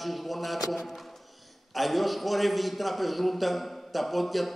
κάμψεις γονάτων. Αλλιώς χορεύει η τραπεζούντα, τα πόδια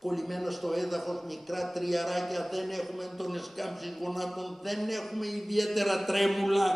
κολλημένα στο έδαφος, μικρά τριαράκια, δεν έχουμε τον κάμψεις γονάτων, δεν έχουμε ιδιαίτερα τρέμουλα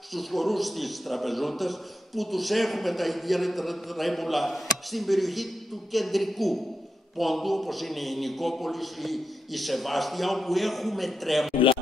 στους χορούς της τραπεζούντας, που τους έχουμε τα ιδιαίτερα τρέμουλα στην περιοχή του κεντρικού πόντου, όπως είναι η Νικόπολης ή η Σεβάστια, όπου έχουμε τρέμουλα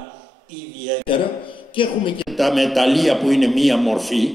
ιδιαίτερα και έχουμε και τα μεταλλεία που είναι μία μορφή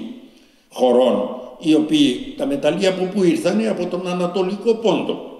χωρών, οι οποίοι τα μεταλλεία από πού ήρθαν από τον Ανατολικό Πόντο.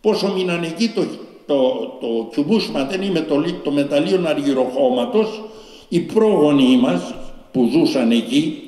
Πόσο μείναν εκεί το, το, το κιουμπούσμα δεν είναι το, το μεταλλείο αργυροχώματος, οι πρόγονοι μας που ζούσαν εκεί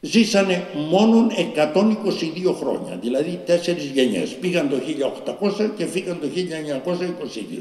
ζήσανε μόνο 122 χρόνια, δηλαδή τέσσερις γενιές. Πήγαν το 1800 και φύγαν το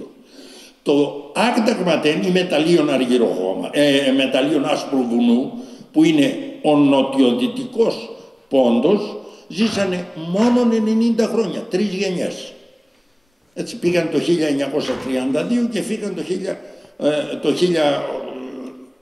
1922. Το Άγνταγμα είναι μεταλλίων αργυροχώμα, ε, μεταλλίων άσπρου βουνού, που είναι ο νοτιοδυτικός πόντος, ζήσανε μόνο 90 χρόνια, τρεις γενιές. Έτσι πήγαν το 1932 και φύγαν το, 1000, ε, το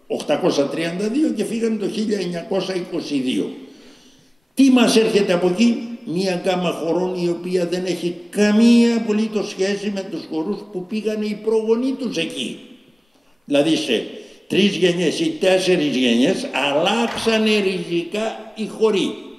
1832 και φύγαν το 1922. Τι μας έρχεται από εκεί, μία γκάμα χωρών η οποία δεν έχει καμία απολύτως σχέση με τους χορούς που πήγαν οι προγονείς τους εκεί. Δηλαδή σε τρεις γενιές ή τέσσερις γενιές αλλάξανε ριζικά οι χωροί.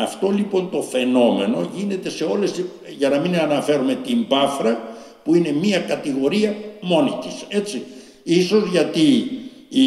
Αυτό λοιπόν το φαινόμενο γίνεται σε όλες, για να μην αναφέρουμε την Πάφρα, που είναι μία κατηγορία μόνη της, έτσι. Ίσως γιατί οι,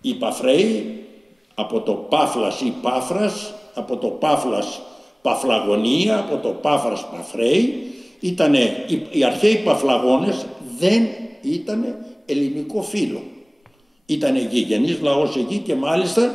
οι Παφραίοι από το Πάφλας ή Πάφρας, από το Πάφλας Παφλαγωνία, από το Πάφρας Παφραίοι, ήτανε, οι, οι αρχαίοι Παφλαγόνες δεν ήταν ελληνικό φύλλο. Ήταν γηγενής λαός εκεί και μάλιστα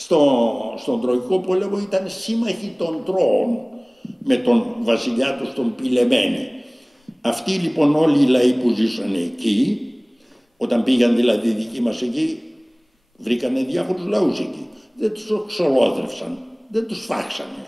στο, στον Τροϊκό πόλεμο ήταν σύμμαχοι των Τρώων με τον βασιλιά τους τον Πιλεμένη. Αυτοί λοιπόν όλοι οι λαοί που ζήσαν εκεί, όταν πήγαν δηλαδή οι δικοί μας εκεί, βρήκανε διάφορους λαούς εκεί. Δεν τους ξολόδρευσαν, δεν τους φάξανε.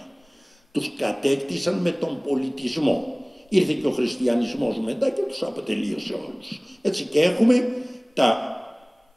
Τους κατέκτησαν με τον πολιτισμό. Ήρθε και ο χριστιανισμός μετά και τους αποτελείωσε όλους. Έτσι και έχουμε τα,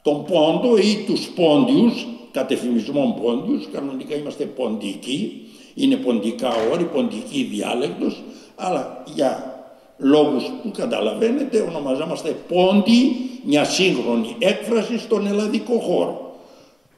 τον πόντο ή τους πόντιους κατεφημισμών πόντιους, κανονικά είμαστε ποντικοί, είναι ποντικά όρη, ποντική διάλεκτος, αλλά για λόγους που καταλαβαίνετε ονομαζόμαστε πόντι, μια σύγχρονη έκφραση στον ελλαδικό χώρο.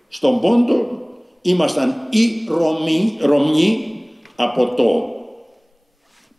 Στον Πόντο ήμασταν οι Ρωμοί, Ρωμιοί από το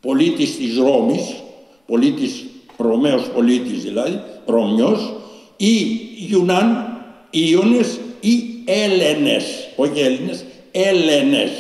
πολίτης της Ρώμης, πολίτης, Ρωμαίος πολίτης δηλαδή, Ρωμιός, ή Ιουνάν, Ιούνες ή Έλενες, όχι Έλληνες, Έλενες.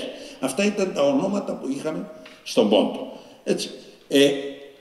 Αυτά ήταν τα ονόματα που είχαμε στον Πόντο. Έτσι. Ε,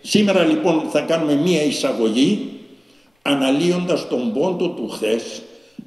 σήμερα λοιπόν θα κάνουμε μία εισαγωγή αναλύοντας τον Πόντο του χθες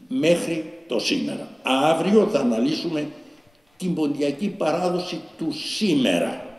μέχρι το σήμερα. Αύριο θα αναλύσουμε την ποντιακή παράδοση του σήμερα.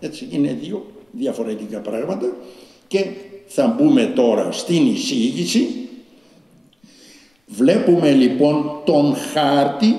Έτσι είναι δύο διαφορετικά πράγματα και θα μπούμε τώρα στην εισήγηση Βλέπουμε λοιπόν τον χάρτη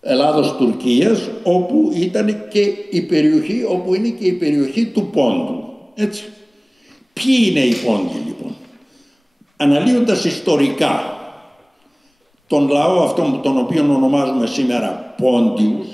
Ελλάδος-Τουρκίας όπου ήταν και η περιοχή, όπου είναι και η περιοχή του Πόντου. Έτσι. Ποιοι είναι οι Πόντιοι λοιπόν; Αναλύοντας ιστορικά τον λαό αυτόν τον οποίο ονομάζουμε σήμερα Πόντιους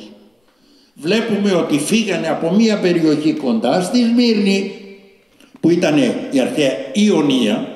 βλέπουμε ότι φύγανε από μία περιοχή κοντά στη Σμύρνη που ήταν η αρχαία Ιωνία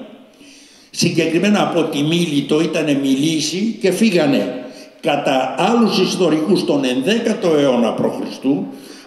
Συγκεκριμένα από τη Μίλητο ήταν μιλήσει και φύγανε κατά άλλους ιστορικούς τον 11ο αιώνα π.Χ.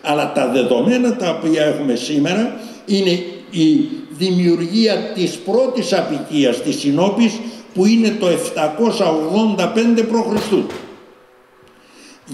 αλλά τα δεδομένα τα οποία έχουμε σήμερα είναι η δημιουργία της πρώτης απικίας της Συνόπης που είναι το 785 π.Χ.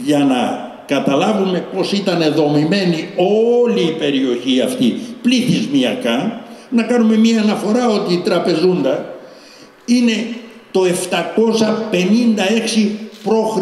Για να καταλάβουμε πώς ήταν δομημένη όλη η περιοχή αυτή πληθυσμιακά, να κάνουμε μία αναφορά ότι η τραπεζούντα είναι το 756 π.Χ.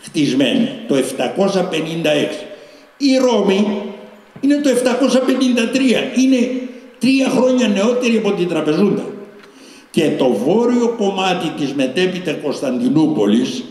χτισμένη, το 756. Η Ρώμη είναι το 753, είναι τρία χρόνια νεότερη από την Τραπεζούντα. Και το βόρειο κομμάτι της μετέπειτα Κωνσταντινούπολης,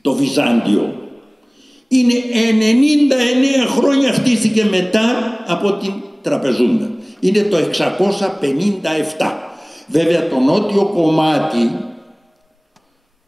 το Βυζάντιο, είναι 99 χρόνια χτίστηκε μετά από την Τραπεζούντα. Είναι το 657. Βέβαια το νότιο κομμάτι,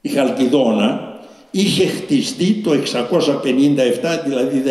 η Χαλκιδόνα, είχε χτιστεί το 657, δηλαδή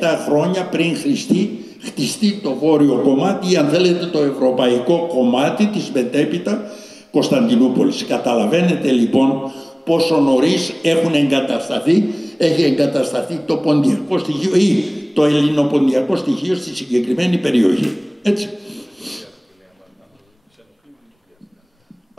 17 χρόνια πριν Χριστή, χτιστεί το βόρειο κομμάτι ή αν θέλετε το ευρωπαϊκό κομμάτι της μετέπειτα Κωνσταντινούπολης. Καταλαβαίνετε λοιπόν πόσο νωρίς έχουν εγκατασταθεί, έχει εγκατασταθεί το ποντιακό στοιχείο ή το ελληνοποντιακό στοιχείο στη συγκεκριμένη περιοχή. Έτσι.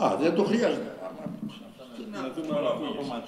Α, δεν το χρειάζεται. Να δούμε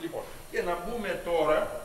Λοιπόν, και να μπούμε τώρα...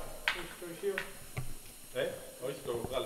Ε, όχι το βγάλε.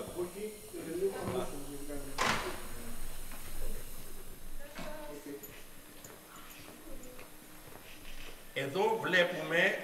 Εδώ βλέπουμε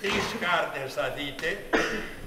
τρεις κάρτες θα δείτε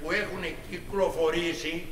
που έχουν κυκλοφορήσει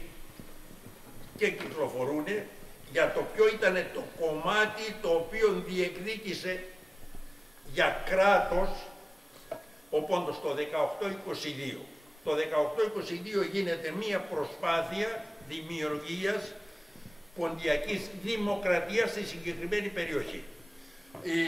και κυκλοφορούν για το ποιο ήταν το κομμάτι το οποίο διεκδίκησε για κράτος ο Πόντος το 1822. Το 1822 γίνεται μία προσπάθεια δημιουργίας ποντιακής δημοκρατίας στη συγκεκριμένη περιοχή. Η...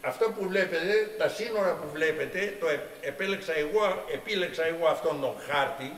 Αυτό που βλέπετε, τα σύνορα που βλέπετε, το επέλεξα εγώ, επίλεξα εγώ αυτόν τον χάρτη,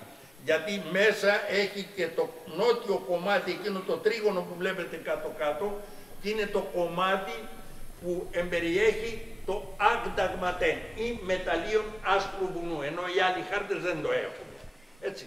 γιατί μέσα έχει και το νότιο κομμάτι, εκείνο το τρίγωνο που βλέπετε κάτω-κάτω, και είναι το κομμάτι που εμπεριέχει το Αγνταγματέν ή μεταλλίων άσπρου βουνού, ενώ οι άλλοι χάρτες δεν το έχουν. Έτσι.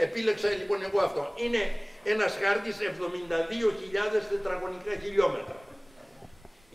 Επίλεξα λοιπόν εγώ αυτό. Είναι ένας χάρτης 72.000 τετραγωνικά χιλιόμετρα.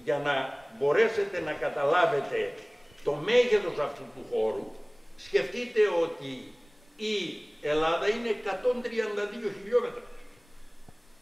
Για να μπορέσετε να καταλάβετε το μέγεθος αυτού του χώρου, σκεφτείτε ότι η Ελλάδα είναι 132 χιλιόμετρα.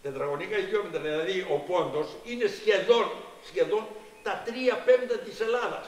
Τετραγωνικά χιλιόμετρα, δηλαδή ο πόντος είναι σχεδόν, σχεδόν τα τρία πέμπτα της Ελλάδας.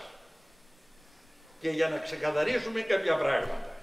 Και για να ξεκαθαρίσουμε κάποια πράγματα,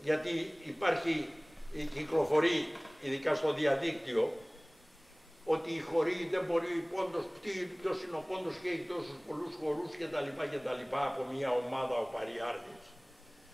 γιατί υπάρχει η κυκλοφορεί, ειδικά στο διαδίκτυο, ότι η χωρή δεν μπορεί ο πόντος, ποιος είναι ο πόντος και έχει τόσους πολλούς χορούς και τα λοιπά και τα λοιπά από μια ομάδα ο Παριάρδης.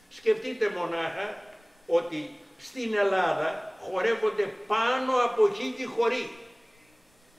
Σκεφτείτε μονάχα ότι στην Ελλάδα χορεύονται πάνω από χίλιοι χωρί.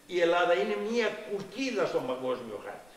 Η Ελλάδα είναι μία κουκίδα στο παγκόσμιο χάρτη.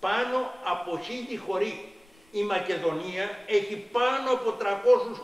Πάνω από χίλιοι χωρί. Η Μακεδονία έχει πάνω από 300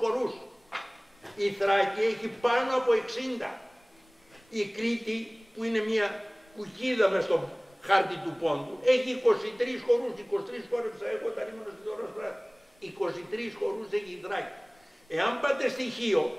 χορούς. Η Θράκη έχει πάνω από 60. Η Κρήτη που είναι μία κουκίδα μες στο χάρτη του πόντου έχει 23 χορούς. 23 χόρεψα εγώ τα ρήμανα στην ώρα 23 χορούς έχει η Θράκη. Εάν πάτε στοιχείο,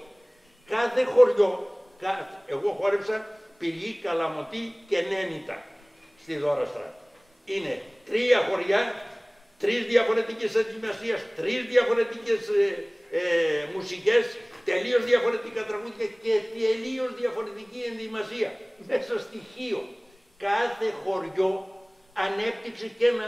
κάθε χωριό, εγώ χόρεψα πηγή, καλαμωτή και νένιτα στη Δώρα Στράτη. Είναι τρία χωριά, τρεις διαφορετικές αντιμασίες, τρεις διαφορετικές ε, ε, μουσικές, τελείως διαφορετικά τραγούδια και τελείως διαφορετική ενδυμασία. Μέσα στοιχείο. Κάθε χωριό ανέπτυξε και, ένα,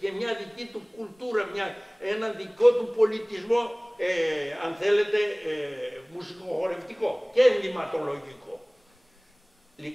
και μια δική του κουλτούρα, μια, ένα δικό του πολιτισμό ε, αν θέλετε, ε, μουσικοχορευτικό και ενδυματολογικό.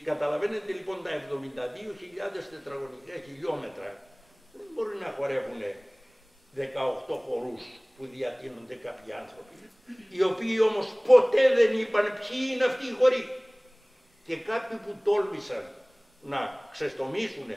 Καταλαβαίνετε λοιπόν τα 72.000 τετραγωνικά χιλιόμετρα δεν μπορεί να χορεύουν 18 χορούς που διατείνονται κάποιοι άνθρωποι, οι οποίοι όμως ποτέ δεν είπαν ποιοι είναι αυτοί οι χωροί. Και κάποιοι που τόλμησαν να ξεστομίσουν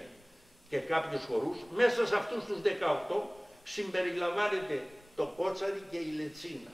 και κάποιους χορούς, μέσα σε αυτούς τους 18 συμπεριλαμβάνεται το κότσαρι και η λετσίνα,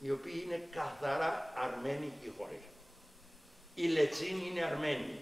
οι οποίοι είναι καθαρά αρμένικοι χώροι. Οι Λετσίν είναι Αρμένοι.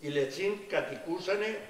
Οι Λετσίν κατοικούσανε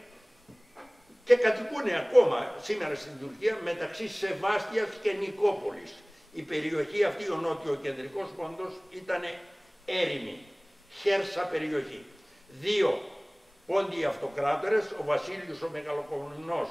και κατοικούν ακόμα σήμερα στην Τουρκία μεταξύ Σεβάστιας και Νικόπολης. Η περιοχή αυτή, ο νότιο-κεντρικός πόντος, ήταν έρημη, χέρσα περιοχή. Δύο πόντιοι αυτοκράτορες, ο Βασίλειος ο Μεγαλοκομνηνός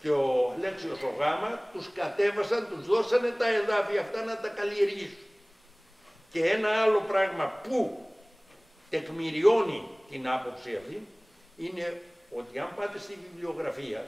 και ο Λέξιος ο Γάμα τους κατέβασαν, τους δώσανε τα εδάφια αυτά να τα καλλιεργήσουν. Και ένα άλλο πράγμα που τεκμηριώνει την άποψη αυτή είναι ότι αν πάτε στη βιβλιογραφία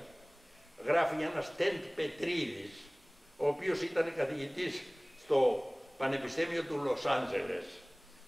γράφει ένας Τέντ Πετρίδης ο οποίος ήταν καθηγητής στο Πανεπιστήμιο του Λος Άντζελες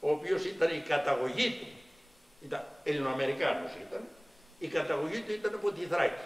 ο οποίος ήταν η καταγωγή του ήταν Ελληνοαμερικάνος ήταν η καταγωγή του ήταν από τη Θράκη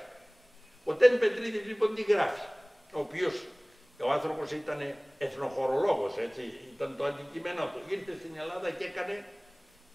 ο Τέν Πετρίδης λοιπόν τι γράφει, ο οποίος ο άνθρωπος ήταν εθνοχωρολόγος, έτσι, ήταν το αντικείμενό του. Ήρθε στην Ελλάδα και έκανε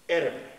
έρευνα.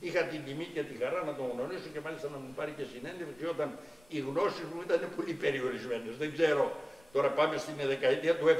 Είχα την τιμή και τη χαρά να τον γνωρίσω και μάλιστα να μου πάρει και συνέντευξη όταν οι γνώσεις μου ήταν πολύ περιορισμένες. Δεν ξέρω, τώρα πάμε στην δεκαετία του 70,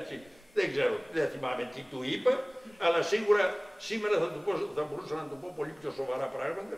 έτσι. Δεν ξέρω, δεν θυμάμαι τι του είπα, αλλά σίγουρα σήμερα θα, του πω, θα μπορούσα να του πω πολύ πιο σοβαρά πράγματα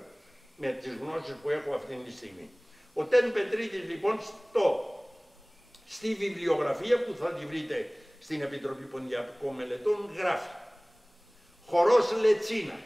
με τις γνώσεις που έχω αυτή τη στιγμή. Ο Τέν Πετρίδης λοιπόν στο, στη βιβλιογραφία που θα τη βρείτε στην Επιτροπή Ποντιακών Μελετών γράφει χορός Λετσίνας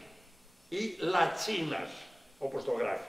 ή Λατσίνας όπως το γράφει.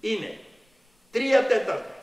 Είναι τρία τέταρτα,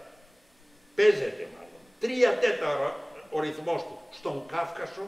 παίζεται μάλλον, τρία τέταρτα ο ρυθμός του στον Κάφκασο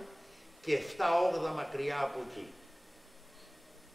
και 7 όγδα μακριά από εκεί.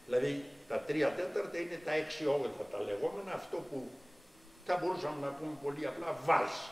Δηλαδή τα τρία τέταρτα είναι τα έξι όγδα τα λεγόμενα, αυτό που θα μπορούσαμε να πούμε πολύ απλά βάλς.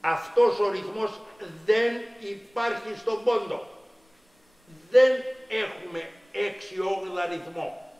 Αυτός ο ρυθμός δεν υπάρχει στον πόντο. Δεν έχουμε έξι όγδα ρυθμό.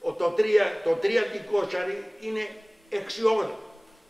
Ο, το, τρία, το τριατικό σαρί είναι έξι όγδα.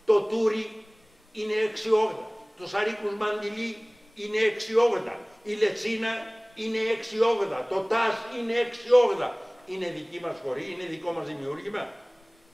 Το τούρι είναι έξι όγδα. Το σαρίκους μαντιλί είναι έξι όγδα. Η λετσίνα είναι έξι όγδα. Το τάς είναι έξι όγδα. Είναι δική μας χωρή, είναι δικό μας δημιούργημα.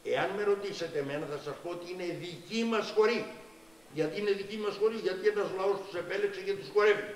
Εάν με ρωτήσετε εμένα θα σας πω ότι είναι δική μας χωρή. Γιατί είναι δική μας χωρή, γιατί ένας λαός τους επέλεξε και τους χορεύει.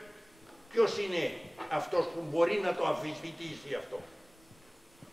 Ποιος είναι αυτός που μπορεί να το αμφισβητήσει αυτό;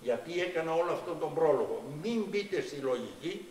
Γιατί έκανα όλο αυτόν τον πρόλογο. Μην μπείτε στη λογική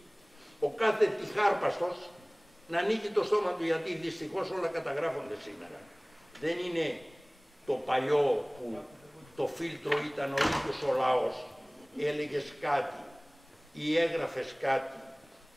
ο κάθε τυχάρπαστος να ανοίγει το στόμα του γιατί δυστυχώς όλα καταγράφονται σήμερα. Δεν είναι το παλιό που το φίλτρο ήταν ο ίδιος ο λαός, έλεγες κάτι ή έγραφες κάτι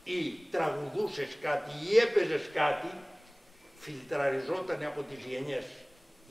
ή τραγουδούσες κάτι ή έπαιζες κάτι, φιλτραριζόταν από τις γενιές.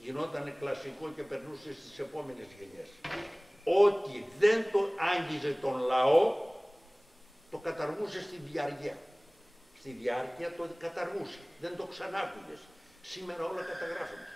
Γινόταν κλασικό και περνούσε στις επόμενες γενιές. Ό,τι δεν το άγγιζε τον λαό, το καταργούσε στη διάρκεια. Στη διάρκεια το καταργούσε. Δεν το ξανάκουγες. Σήμερα όλα καταγράφονται.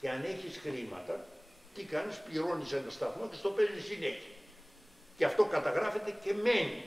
Και αν έχεις χρήματα, τι κάνεις, πληρώνεις ένα σταθμό και στο παίζεις συνέχεια. Και αυτό καταγράφεται και μένει.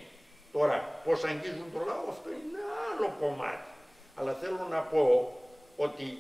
Τώρα, πώς αγγίζουν το λαό, αυτό είναι άλλο κομμάτι. Αλλά θέλω να πω ότι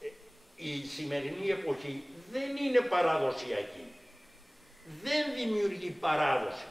ε, η σημερινή εποχή δεν είναι παραδοσιακή. Δεν δημιουργεί παράδοση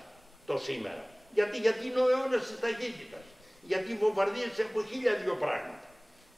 το σήμερα. Γιατί, γιατί είναι ο αιώνας της ταχύτητας. Γιατί βομβαρδίζεται από χίλια δύο πράγματα.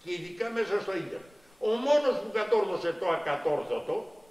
Και ειδικά μέσα στο ίντερνετ. Ο μόνος που κατόρθωσε το ακατόρθωτο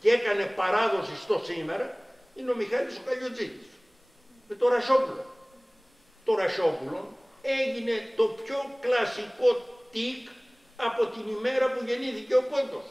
και έκανε παράδοση στο σήμερα είναι ο Μιχάλης ο Καλλιοτζήτης. Με το Ρασόπουλο. Το Ρασόπουλο έγινε το πιο κλασικό τικ από την ημέρα που γεννήθηκε ο Πόντος.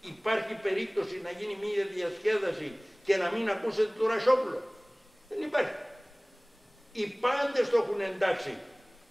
Υπάρχει περίπτωση να γίνει μία διασκέδαση και να μην ακούσετε το Ρασόπουλο. Δεν υπάρχει. Οι πάντες το έχουν εντάξει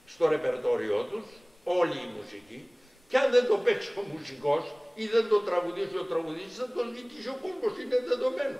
στο ρεπερτόριό τους, όλη η μουσική, και αν δεν το παίξει ο μουσικός ή δεν το τραγουδίσει ο τραγουδιστής, θα το ζητήσει ο κόσμος, είναι δεδομένο.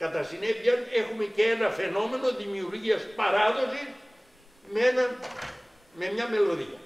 Κατά συνέπεια έχουμε και ένα φαινόμενο δημιουργίας παράδοσης με, με μια μελωδία.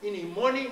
Είναι η μόνη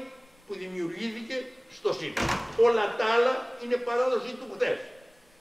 που δημιουργήθηκε στο σύμπαν. Όλα τα άλλα είναι παράδοση του χθες.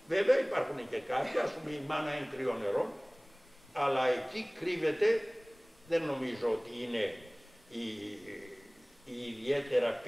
Βέβαια υπάρχουν και κάποια, ας πούμε η μάνα είναι τριών νερών, αλλά εκεί κρύβεται, δεν νομίζω ότι είναι η, η ιδιαίτερα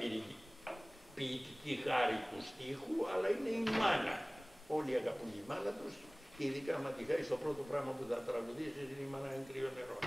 ποιητική χάρη του στίχου, αλλά είναι η μάνα. Όλοι αγαπούν η μάνα τους και ειδικά άμα τη χάρη στο πρώτο πράγμα που θα τραγουδήσεις είναι η μάνα είναι τριών νερών.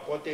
Οπότε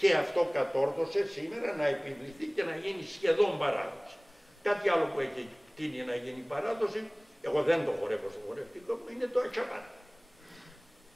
και αυτό κατόρθωσε σήμερα να επιβληθεί και να γίνει σχεδόν παράδοση. Κάτι άλλο που έχει τίνει να γίνει παράδοση εγώ δεν το χορεύω στο χορευτικό μου, είναι το ατσαπάτ.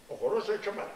Ο χορός ατσαπάτ.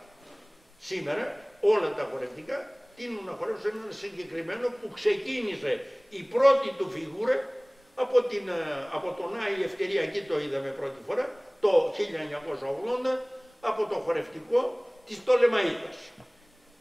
Σήμερα όλα τα χορευτικά τείνουν να χορεύσουν ένα συγκεκριμένο που ξεκίνησε η πρώτη του φιγούρα από, την, ε, από τον Άι Ευκαιριακή το είδαμε πρώτη φορά, το 1980, από το χορευτικό της Τολεμαΐδας.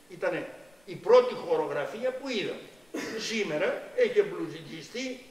Ήταν η πρώτη χορογραφία που είδαμε. Σήμερα έχει εμπλουτιστεί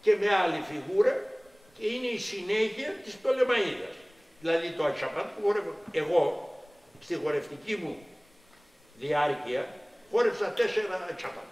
και με άλλη φιγούρα και είναι η συνέχεια της Πτολεμαΐδας. Δηλαδή το ατσαπάτ που χορεύω. Εγώ στη χορευτική μου διάρκεια χόρεψα τέσσερα ατσαπάτ.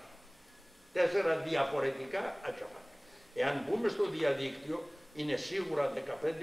Τέσσερα διαφορετικά ατσαπάτ. Εάν μπούμε στο διαδίκτυο είναι σίγουρα 15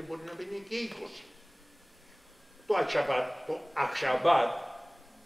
μπορεί να μπει και 20. Το ατσαπάτ, το αξαμπάτ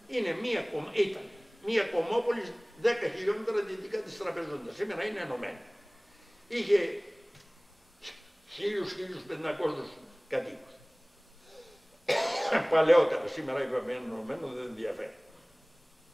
είναι μία, ήταν μία κομμόπολης 10 χιλιόμετρα δυτικά της Τραπεζόντας. Σήμερα είναι ενωμένη. Είχε 1.000-1.500 κατοίκους. παλαιότερα, σήμερα είπαμε ενωμένο δεν ενδιαφέρει.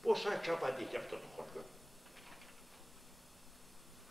Πόσα εξαπατήχε αυτό το χωριό;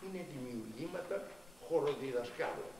Είναι δημιουργήματα χωροδιδασκάλων,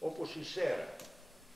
όπως η Σέρα.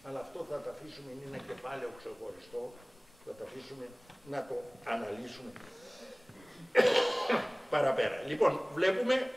Αλλά αυτό θα το αφήσουμε, είναι ένα κεφάλαιο ξεχωριστό, θα το αφήσουμε να το αναλύσουμε παραπέρα. Λοιπόν, βλέπουμε,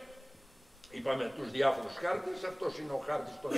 είπαμε τους διάφορους χάρτες, αυτός είναι ο χάρτης των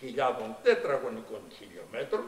72.000 τετραγωνικών χιλιόμετρων.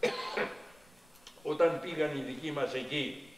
Όταν πήγαν οι δικοί μας εκεί,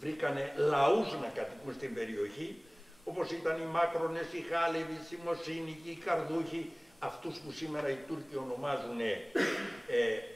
βρήκανε λαούς να κατοικούν στην περιοχή, όπως ήταν οι Μάκρονες, οι Χάλεβοι, οι Μοσίνικοι, οι Καρδούχοι, αυτούς που σήμερα οι Τούρκοι ονομάζουν ε,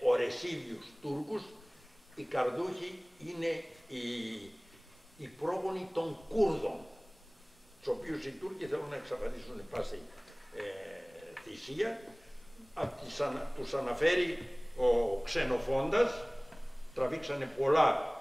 ορεσίδιους Τούρκους, οι Καρδούχοι είναι οι, οι πρόγονοι των Κούρδων, τους οποίους οι Τούρκοι θέλουν να εξαφανίσουν πάση ε, θυσία, τους αναφέρει ο Ξενοφόντας, τραβήξανε πολλά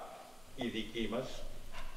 οι δικοί μας,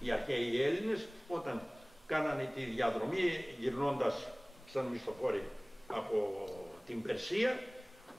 οι αρχαίοι Έλληνες, όταν κάνανε τη διαδρομή γυρνώντας σαν μισθοφόροι από την Περσία,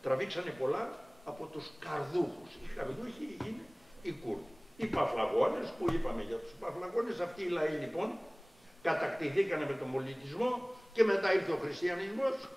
τραβήξανε πολλά από τους καρδούχους. Οι καρδούχοι είναι οι Κούρδοι. Οι Παφλαγόνες, που είπαμε για τους Παφλαγόνες, αυτοί οι λαοί λοιπόν κατακτηθήκανε με τον πολιτισμό και μετά ήρθε ο χριστιανισμός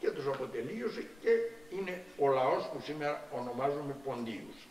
και τους αποτελείωσε και είναι ο λαός που σήμερα ονομάζουμε Ποντίους.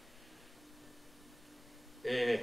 Ε,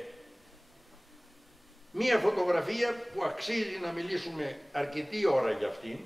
μία φωτογραφία που αξίζει να μιλήσουμε αρκετή ώρα για αυτήν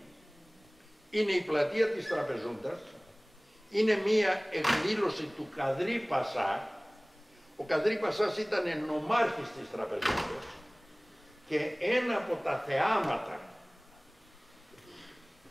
είναι η πλατεία της Τραπεζούντας, είναι μία εκδήλωση του Καδρί Πασά. Ο Καδρί Πασάς ήταν νομάρχης της Τραπεζούντας και ένα από τα θεάματα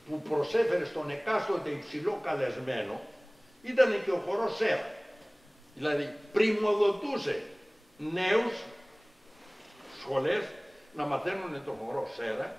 που προσέφερε στον εκάστοτε υψηλό καλεσμένο ήταν και ο χορός Σέρα. Δηλαδή πριμοδοτούσε νέους σχολές να μαθαίνουν τον χορό Σέρα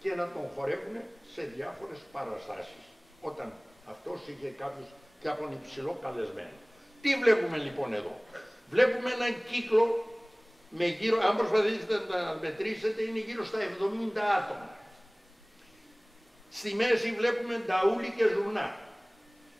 και να τον χορεύουν σε διάφορες παραστάσεις. Όταν αυτός είχε κάποιους κάποιον υψηλό καλεσμένο. Τι βλέπουμε λοιπόν εδώ; Βλέπουμε έναν κύκλο με γύρω, αν προσπαθήσετε να μετρήσετε, είναι γύρω στα 70 άτομα. Στη μέση βλέπουμε ταούλη και ζουρνά.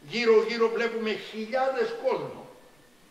Γύρω γύρω βλέπουμε χιλιάδες κόσμο.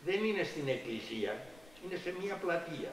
Δεν είναι στην εκκλησία, είναι σε μία πλατεία.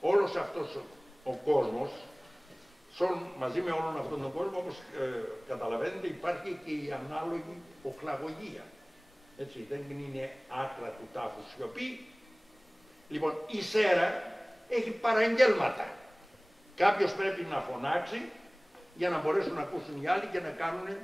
Όλος αυτός ο, ο κόσμος, μαζί με όλον αυτόν τον κόσμο, όπως ε, καταλαβαίνετε, υπάρχει και η ανάλογη οχλαγωγία. Έτσι, δεν είναι άκρα του τάφου σιωπή. Λοιπόν, η σέρα έχει παραγγέλματα. Κάποιος πρέπει να φωνάξει για να μπορέσουν να ακούσουν οι άλλοι και να κάνουν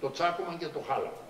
το τσάκωμα και το χάλαμα.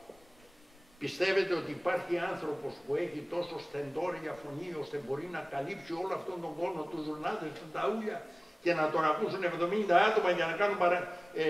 Πιστεύετε ότι υπάρχει άνθρωπος που έχει τόσο στεντόρια φωνή ώστε μπορεί να καλύψει όλο αυτόν τον κόσμο, του ζουρνάδες, του ταούλια και να τον ακούσουν 70 άτομα για να κάνουν παρα... ε,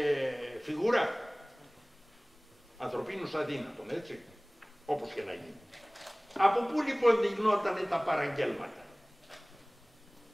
φιγούρα; Ανθρωπίνους αδύνατον, έτσι, όπως και να γίνει. Από πού λοιπόν δινόταν τα παραγγέλματα;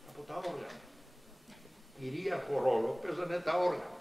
Από τα όργανα κυρίαρχο ρόλο παίζανε τα όργανα.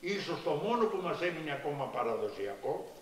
Ίσως το μόνο που μας έμεινε ακόμα παραδοσιακό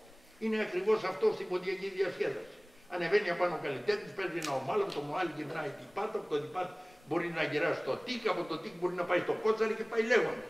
είναι ακριβώς αυτό στην ποντιακή διασκέδαση. Ανεβαίνει απάνω ο καλλιτέχνης, παίζει ένα ομάλο, το μουάλι γυρνάει την πάτα, από το διπάτα μπορεί να γυράσει το τίκ, από το τίκ μπορεί να πάει στο κότσαρι και πάει λέγοντας.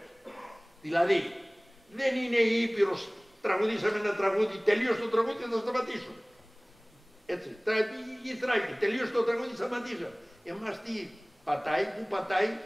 Δηλαδή, δεν είναι η Ήπειρος, τραγουδήσαμε ένα τραγούδι, τελείω το τραγούδι θα σταματήσω. Έτσι, η Θράκη, τελείω το τραγούδι σταματήσαμε. Εμάς τι πατάει, που πατάει,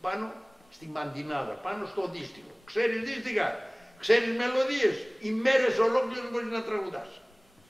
πάνω στη μαντινάδα, πάνω στο δίστικο. Ξέρεις δίστικα, ξέρεις μελωδίες, οι μέρες ολόκληρες μπορείς να τραγουδάς.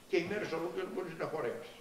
Και οι μέρες ολόκληρες μπορείς να χορεύεις.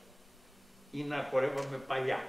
Ή να χορεύαμε παλιά.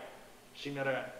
Σήμερα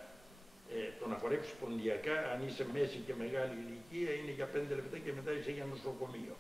ε, το να χορέψεις ποντιακά, αν είσαι μέση και μεγάλη ηλικία, είναι για πέντε λεπτά και μετά είσαι για νοσοκομείο.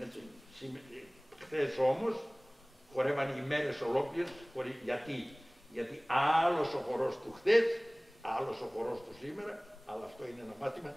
Έτσι. Χθες όμως χορεύαν οι μέρες ολόκληρες, γιατί, γιατί άλλος ο χορός του χθες, άλλος ο χορός του σήμερα, αλλά αυτό είναι ένα μάθημα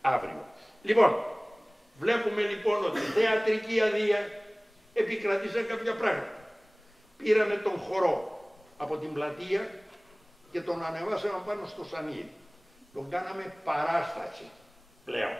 αύριο. Λοιπόν, βλέπουμε λοιπόν ότι θεατρική αδεία επικρατήσαν κάποια πράγματα. Πήραμε τον χορό από την πλατεία και τον ανεβάσαμε πάνω στο σανίδι. Τον κάναμε παράσταση πλέον.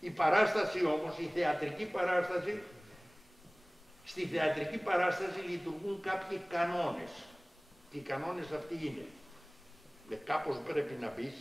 Η παράσταση όμως, η θεατρική παράσταση, στη θεατρική παράσταση λειτουργούν κάποιοι κανόνες. Και οι κανόνες αυτοί είναι, με κάπως πρέπει να μπεις,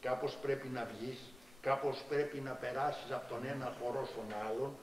κάπως πρέπει να βγεις, κάπως πρέπει να περάσεις από τον ένα χώρο στον άλλον,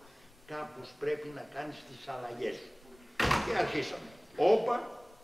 κάπως πρέπει να κάνεις τις αλλαγές σου. Και αρχίσαμε. Όπα,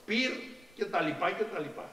πυρ και τα λοιπά και τα λοιπά.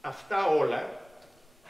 Αυτά όλα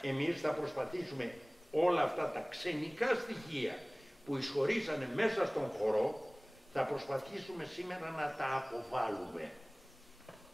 εμείς θα προσπαθήσουμε όλα αυτά τα ξενικά στοιχεία που εισχωρήσανε μέσα στον χορό θα προσπαθήσουμε σήμερα να τα αποβάλουμε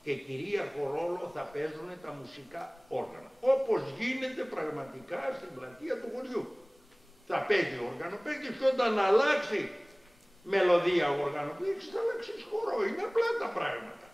και κυρίαρχο ρόλο θα παίζουν τα μουσικά όργανα. Όπως γίνεται πραγματικά στην πλατεία του χωριού. Θα παίζει όργανο, παίζει και όταν αλλάξει μελωδία όργανο, παίζει θα αλλάξει χορό. Είναι απλά τα πράγματα.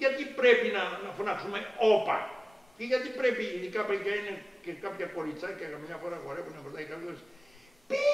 Γιατί πρέπει να, να φωνάξουμε όπα. Και γιατί πρέπει, ειδικά παιδιά είναι και κάποια κοριτσάκια καμιά φορά χορεύουν μπροστά και κάποιος πι!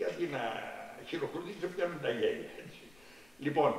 Γιατί να χειροκροτήσει πιάνουν τα γέλια. Λοιπόν,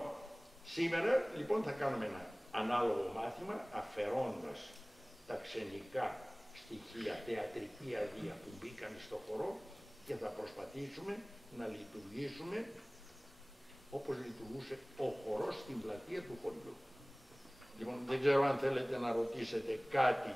Σήμερα λοιπόν θα κάνουμε ένα ανάλογο μάθημα αφαιρώντας τα ξενικά στοιχεία, θεατρική αδεία που μπήκαν στο χορό και θα προσπαθήσουμε να λειτουργήσουμε όπως λειτουργούσε ο χορός στην πλατεία του χωριού. Λοιπόν, δεν ξέρω αν θέλετε να ρωτήσετε κάτι.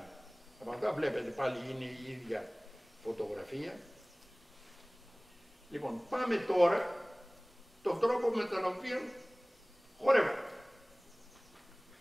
Από αυτά βλέπετε πάλι είναι η ίδια φωτογραφία. Λοιπόν, πάμε τώρα τον τρόπο με τον οποίο Χορεύω.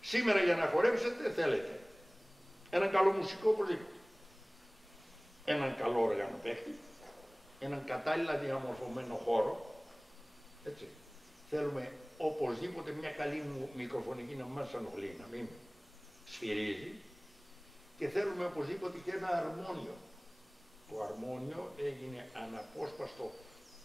Σήμερα για να χορέψετε θέλετε έναν καλό μουσικό οπωσδήποτε. Έναν καλό όργανο παίχτη, έναν κατάλληλα διαμορφωμένο χώρο, έτσι. Θέλουμε οπωσδήποτε μια καλή μικροφωνική να μας ανοχλεί, να μην σφυρίζει και θέλουμε οπωσδήποτε και ένα αρμόνιο. Το αρμόνιο έγινε αναπόσπαστο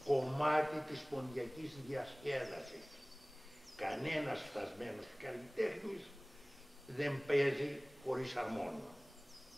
κομμάτι της ποντιακής διασκέδασης. Κανένας φτασμένος καλλιτέχνης δεν παίζει χωρίς αρμόνιο.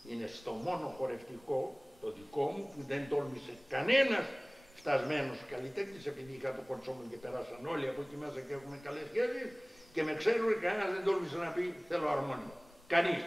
Είναι στο μόνο χορευτικό, το δικό μου, που δεν τόλμησε κανένας φτασμένος καλλιτέχνης, επειδή είχα το κορτσό μου και περάσαν όλοι από εκεί μέσα και έχουμε καλές σχέσεις, και με ξέρουν κανένας δεν τόλμησε να πει θέλω αρμόνιο. Κανείς.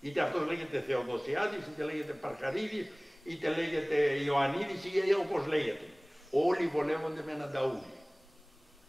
Είτε αυτός λέγεται Θεοδοσιάδης, είτε λέγεται Παρχαρίδης, είτε λέγεται Ιωαννίδης ή όπως λέγεται. Όλοι βολεύονται με έναν ταούλι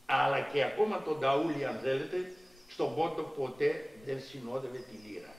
αλλά και ακόμα τον Ταούλη αν θέλετε, στον πόντο ποτέ δεν συνόδευε τη λύρα.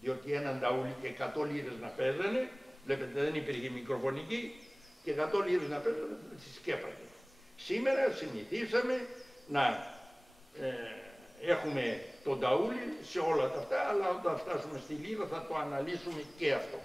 Διότι έναν Ταούλη και 100 λίρες να παίζανε, βλέπετε δεν υπήρχε μικροφωνική, και 100 λίρες να παίζανε, τις σκέπαγε. Σήμερα συνηθίσαμε να ε, έχουμε τον Ταούλη σε όλα τα αυτά, αλλά όταν φτάσουμε στη λίρα θα το αναλύσουμε και αυτό.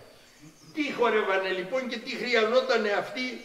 Τι χορεύανε λοιπόν και τι χρειαζόταν αυτοί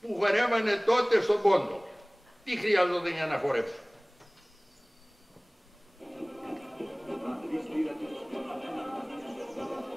που χορεύανε τότε στον πόντο; Τι χρειάζονται για να χορέψουν;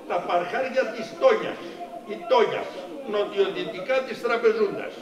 Τα παρχάρια της Τόνιας, η Τόνιας, νοτιοδυτικά της Τραπεζούντας.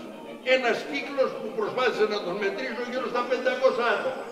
Ένας κύκλος που προσπάθησε να τον μετρήσω γύρω στα 500 άτομα.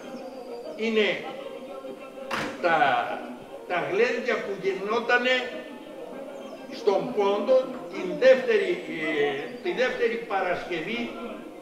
Είναι τα, τα γλέντια που γινότανε στον Πόντο την δεύτερη, ε, τη δεύτερη Παρασκευή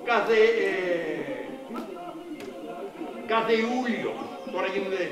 κάθε, ε, κάθε Ιούλιο. Τώρα γίνονται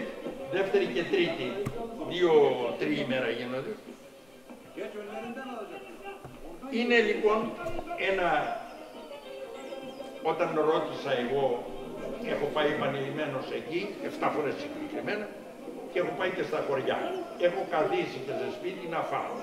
δεύτερη και τρίτη, δύο τριήμερα γίνονται. Είναι λοιπόν ένα, όταν ρώτησα εγώ, έχω πάει επανειλημμένος εκεί, 7 φορές συγκεκριμένα, και έχω πάει και στα χωριά. Έχω καθίσει και σε σπίτι να φάω.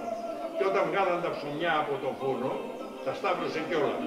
Και όταν βγάλαν τα ψωμιά από το φούρνο, τα σταύρωσε και όλα.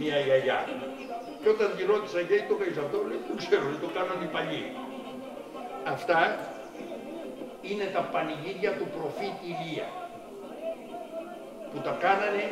Μια γιαγιά. Και όταν τη ρώτησα γιατί το κάνεις αυτό, λέει, δεν ξέρω, το κάνανε οι παλιοί. Αυτά είναι τα πανηγύρια του προφήτη Ηλία, που τα κάνανε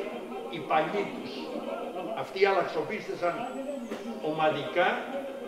οι παλιοί τους. Αυτοί αλλαξοπίστησαν ομαδικά,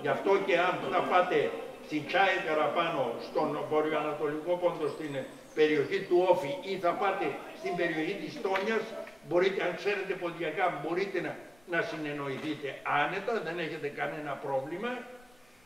γι' αυτό και αν θα πάτε στην Τσάι παραπάνω, στον βορειοανατολικό πόντο, στην περιοχή του Όφη ή θα πάτε στην περιοχή της Τόνιας, μπορείτε, αν ξέρετε ποντιακά, μπορείτε να να συνεννοηθείτε άνετα, δεν έχετε κανένα πρόβλημα.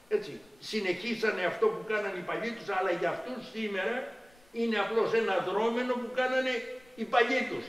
Έτσι, συνεχίσανε αυτό που κάνανε οι παλιοί τους, αλλά για αυτούς σήμερα είναι απλώς ένα δρόμενο που κάνανε οι παλιοί τους.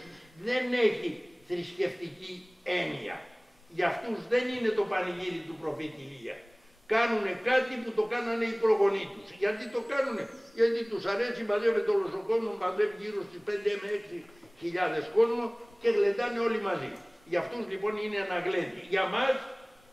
Δεν έχει θρησκευτική έννοια. Για αυτούς δεν είναι το πανηγύρι του προφήτη Ηλίας. Κάνουνε κάτι που το κάνανε οι προγονείς τους. Γιατί το κάνουνε, γιατί τους αρέσει, μαζεύεται όλος ο κόσμος, μαζεύει γύρω στις 5 με 6 χιλιάδες κόσμο και γλεντάνε όλοι μαζί. Για αυτούς λοιπόν είναι ένα γλέντι. Για μας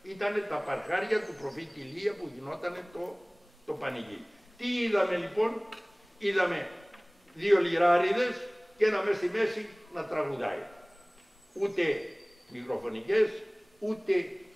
ήταν τα παρχάρια του προφήτη Ηλία που γινόταν το, το πανηγύρι. Τι είδαμε λοιπόν, είδαμε δύο λιράριδες και ένα μέσα στη μέση να τραγουδάει. Ούτε μικροφωνικές, ούτε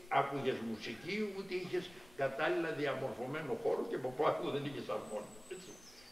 άκουγες μουσική, ούτε είχες κατάλληλα διαμορφωμένο χώρο και από πάνω δεν είχες αρμόνια.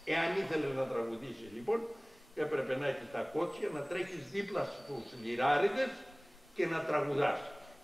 Εάν ήθελες να τραγουδήσεις λοιπόν, έπρεπε να έχεις τα κότσια, να τρέχεις δίπλα στους λιράριδες και να τραγουδάς.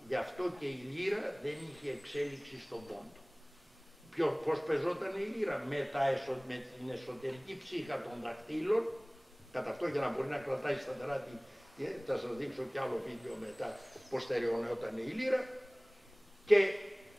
Γι' αυτό και η λύρα δεν είχε εξέλιξη στον πόντο. Ποιο, πώς πεζόταν η λύρα, με, τα με την εσωτερική ψύχα των δακτύλων, κατά αυτό για να μπορεί να κρατάει σταθερά τη, ε, θα σας δείξω κι άλλο βίντεο μετά πώς στερεωνόταν η λύρα, και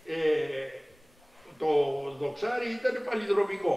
ε, το δοξάρι ήταν παλιδρομικό.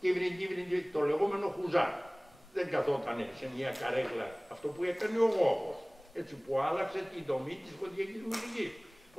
Κύβριν, κύβριν, το λεγόμενο χουζά. Δεν καθόταν σε μια καρέκλα αυτό που έκανε ο Γόγος έτσι που άλλαξε την δομή της κοντιακής μουσικής.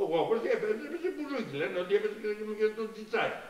Ο Γόκος έπαιζε μπουζούκι, λένε ότι έπαιζε και το τσιτσάκι.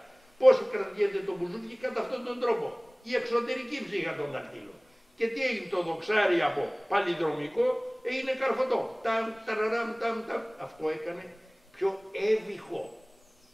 Πώς κρατιέται το μπουζούκι κατά αυτόν τον τρόπο; Η εξωτερική ψύχα των δακτύλων. Και τι έγινε το δοξάρι από παλιδρομικό, έγινε καρφωτό. Ταμ, ταραραμ, ταμ, ταμ. Αυτό έκανε πιο έβυχο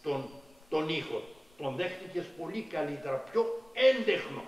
τον, τον ήχο. Τον δέχτηκες πολύ καλύτερα, πιο έντεχνο.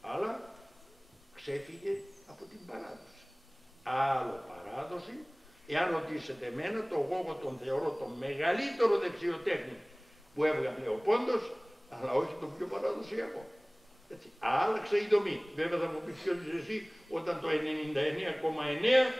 Αλλά ξέφυγε από την παράδοση άλλο παράδοση. Εάν ρωτήσετε εμένα, το εγώ τον θεωρώ το μεγαλύτερο δεξιοτέχνη που έβγαλε ο Πόντος, αλλά όχι το πιο παραδοσιακό. Έτσι. Άλλαξε η δομή. Βέβαια θα μου πεις εσύ, όταν το 99,9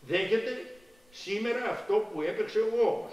δέχεται σήμερα αυτό που έπαιξε ο Γόγος.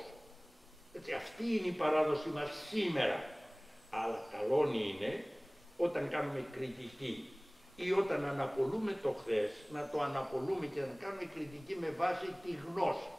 Έτσι, αυτή είναι η παράδοση μας σήμερα. Αλλά καλό είναι όταν κάνουμε κριτική ή όταν αναπολούμε το χθες, να το αναπολούμε και να κάνουμε κριτική με βάση τη γνώση.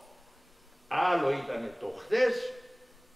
Άλλο ήταν το χθες,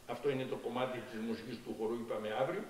αυτό είναι το κομμάτι της μουσικής του χορού, είπαμε αύριο,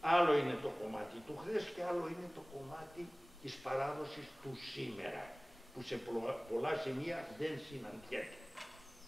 άλλο είναι το κομμάτι του χθες και άλλο είναι το κομμάτι της παράδοσης του σήμερα, που σε πολλά σημεία δεν συναντιέται.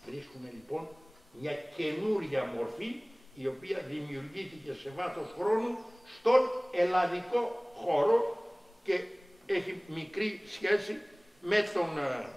Βρίσκουμε λοιπόν μια καινούρια μορφή η οποία δημιουργήθηκε σε βάθος χρόνου στον ελλαδικό χώρο και έχει μικρή σχέση με τον ε,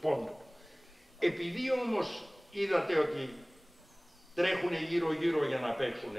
πόντο. Επειδή όμως είδατε ότι τρέχουν γύρω-γύρω για να παίξουν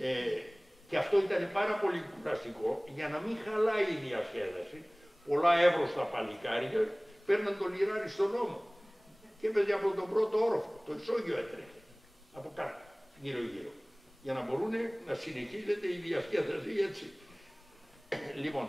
ε, και αυτό ήταν πάρα πολύ κουραστικό, για να μην χαλάει η διασκέδαση, πολλά εύρωστα παλικάρια παίρναν το λιράρι στον νόμο και έπαιζε από τον πρώτο όροφο, το ισόγειο έτρεχε, από κάτω, γύρω-γύρω, για να μπορούν να συνεχίζεται η διασκέδαση έτσι. Λοιπόν,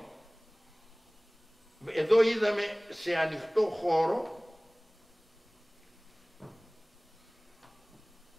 εδώ είδαμε σε ανοιχτό χώρο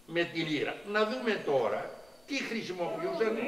με τη λύρα. Να δούμε τώρα τι χρησιμοποιούσαν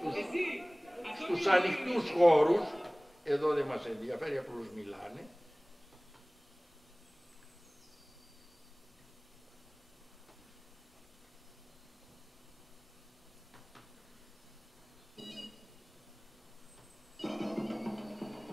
στους, στους ανοιχτούς χώρους. Εδώ δεν μας ενδιαφέρει, απλώς μιλάνε.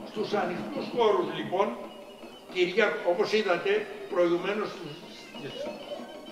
Στους ανοιχτούς χώρους λοιπόν, κυρία, όπως είδατε προηγουμένως στις,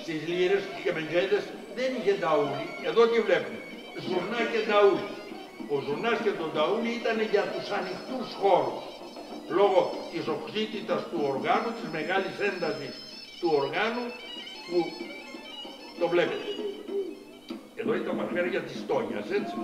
στις λύρες, στις κεμεντζέντες, δεν είχε ταούλι. Εδώ τι βλέπουμε, ζουρνά και ταούλι. Ο ζουρνάς και το ταούλι ήταν για τους ανοιχτούς χώρους. Λόγω της οξύτητας του οργάνου, της μεγάλης έντασης του οργάνου που το βλέπετε. Εδώ είναι τα μαχαίρια της τόνιας, έτσι.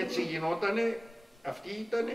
έτσι γινότανε, αυτή ήταν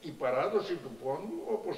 η παράδοση του πόντου όπως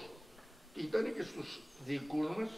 ήταν και στους δικούς μας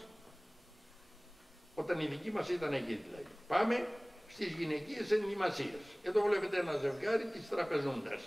όταν οι δικοί μας ήταν εκεί δηλαδή. Πάμε στις γυναικείες ενδυμασίες. Εδώ βλέπετε ένα ζευγάρι της τραπεζούντας.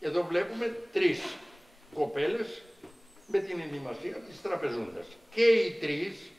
Εδώ βλέπουμε τρεις κοπέλες με την ενδυμασία της τραπεζούντας. Και οι τρεις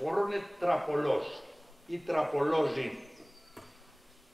φορώνε τραπολός ή τραπολόζιν.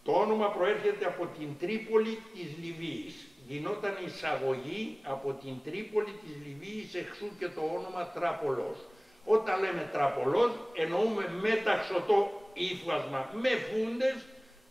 Το όνομα προέρχεται από την Τρίπολη της Λιβύης. Γινόταν εισαγωγή από την Τρίπολη της Λιβύης εξού και το όνομα Τράπολος. Όταν λέμε Τράπολος εννοούμε μεταξωτό ύφασμα με φούντες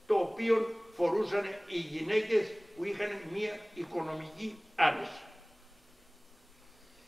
το οποίο φορούσαν οι γυναίκες που είχαν μία οικονομική άνεση.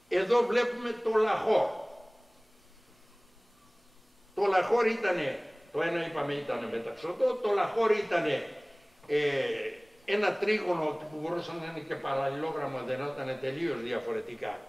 Εδώ βλέπουμε το Λαχόρ. Το Λαχόρ ήταν το ένα είπαμε ήταν μεταξωτό, το λαχώρι ήταν ε, ένα τρίγωνο που μπορούσαν να είναι και παραλληλόγραμμα, δεν ήταν τελείως διαφορετικά,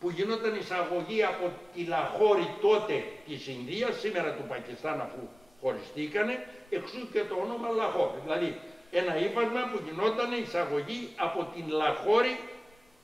που γινόταν εισαγωγή από τη Λαχώρη τότε της Ινδίας, σήμερα του Πακιστάν αφού χωριστήκανε, εξού και το όνομα Λαχώρη. Δηλαδή ένα ύφασμα που γινόταν εισαγωγή από την Λαχώρη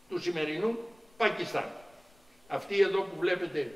του σημερινού Πακιστάν. Αυτή εδώ που βλέπετε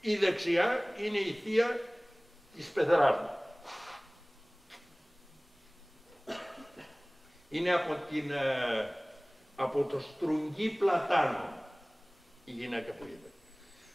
η δεξιά είναι η θεία της πεθεράς Είναι από, την, ε, από το στρογγί πλατάνο η γυναίκα που είδε.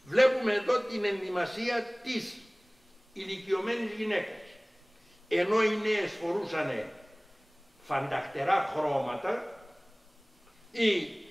Βλέπουμε εδώ την ενδυμασία της ηλικιωμένης γυναίκας. Ενώ οι νέες φορούσαν φανταχτερά χρώματα, η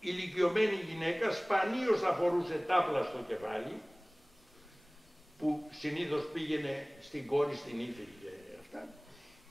ηλικιωμένη γυναίκα σπανίως θα φορούσε τάπλα στο κεφάλι, που συνήθως πήγαινε στην κόρη, στην ύφη και αυτά,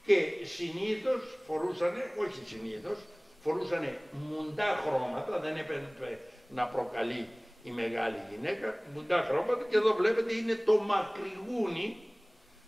και συνήθως φορούσαν, όχι συνήθως, φορούσαν μουντά χρώματα, δεν έπρεπε να προκαλεί η μεγάλη γυναίκα, μουντά χρώματα και εδώ βλέπετε είναι το μακριγούνι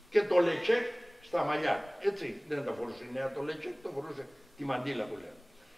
και το λετσέκ στα μαλλιά. Έτσι δεν τα φορούσε η νέα το λετσέκ, το φορούσε τη μαντίλα που λέμε.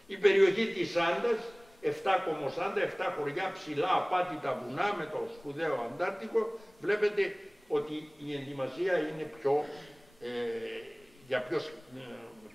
Η περιοχή της Άντας, 7 κομμοσάντα, 7 χωριά ψηλά απάτητα βουνά με το σπουδαίο Αντάρτικο, βλέπετε ότι η ενδυμασία είναι πιο, ε, για πιο ε,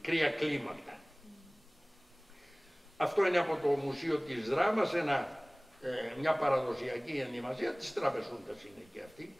κρύα κλίματα. Αυτό είναι από το Μουσείο της Δράμας, ένα ε, μια παραδοσιακή ενημασία, της τραπεζούντας είναι και αυτή.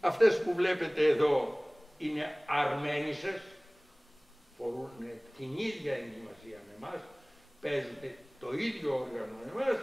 Αυτές που βλέπετε εδώ είναι αρμένισες, φορούν την ίδια ενημασία με εμάς, παίζουν το ίδιο όργανο με εμάς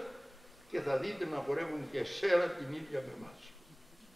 και θα δείτε να χορεύουν και σέρα την ίδια με εμάς.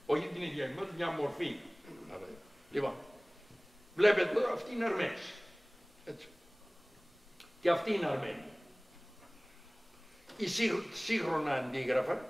Όχι την ίδια με εμάς, μια μορφή. Λοιπόν, βλέπετε εδώ, αυτή είναι Αρμένης. Έτσι. Και αυτή είναι Αρμένη η σύγχρονα αντίγραφα,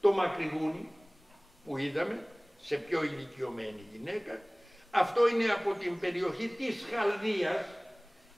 το μακριγούνι που είδαμε σε πιο ηλικιωμένη γυναίκα, αυτό είναι από την περιοχή της Χαλδίας,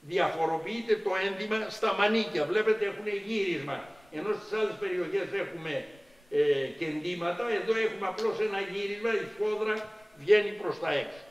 διαφοροποιείται το ένδυμα στα μανίκια, βλέπετε έχουν γύρισμα, ενώ στις άλλες περιοχές έχουμε ε, κεντήματα, εδώ έχουμε απλώς ένα γύρισμα, η σφόδρα βγαίνει προς τα έξω.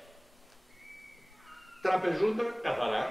Τραπεζούντα καθαρά,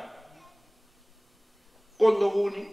κοντογούνι,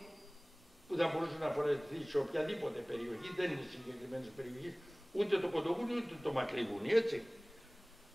που θα μπορούσε να φορεθεί σε οποιαδήποτε περιοχή, δεν είναι συγκεκριμένη περιοχή, ούτε το κοντογούνι ούτε το μακρυγούνι, έτσι.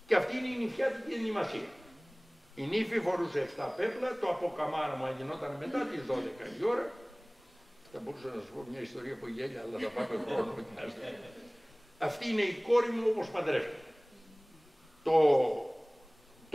Και αυτή είναι η νηφιάτικη ενημασία. Η νύφη φορούσε 7 πέπλα, το αποκαμάραμα γινόταν μετά τις 12 η ώρα. Θα μπορούσα να σα πω μια ιστορία που γέλια, αλλά θα πάμε χρόνο. Αυτή είναι η κόρη μου όπως παντρεύτηκε. Το,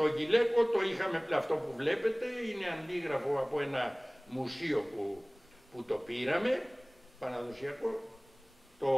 το γυλαίκο το είχαμε, αυτό που βλέπετε, είναι αντίγραφο από ένα μουσείο που που το πήραμε, παραδοσιακό, το,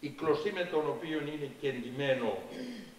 η κλωστή με τον οποίο είναι κεντυμένο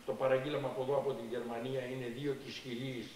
το παραγγείλαμε από εδώ από τη Γερμανία είναι δύο κισχυλείς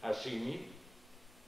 ασήμι.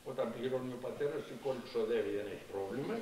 Όταν πληρώνει ο πατέρας η κόρη ξοδεύει, δεν έχει πρόβλημα.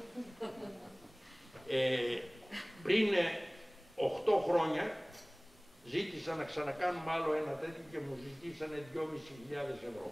Ε, πριν 8 χρόνια ζήτησα να ξανακάνουμε άλλο ένα τέτοιο και μου ζητήσανε 2.500 ευρώ.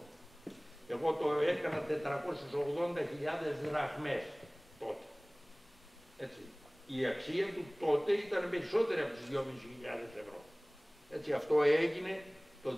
Εγώ το έκανα 480.000 δραχμές τότε. Έτσι. Η αξία του τότε ήταν περισσότερη από τις 2.500 ευρώ. Έτσι αυτό έγινε το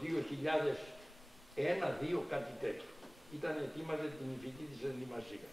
2001-2002 κάτι τέτοιο. Ήταν ετοίμαζε την υφητή της ενδυμασία.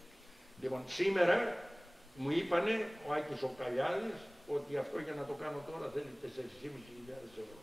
Λοιπόν, σήμερα μου είπανε ο Άκης ο Καλιάδης ότι αυτό για να το κάνω τώρα θέλει 4.500 ευρώ.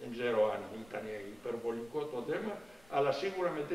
Δεν ξέρω αν ήταν υπερβολικό το θέμα, αλλά σίγουρα με 3.000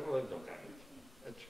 ευρώ δεν το κάνει. Έτσι.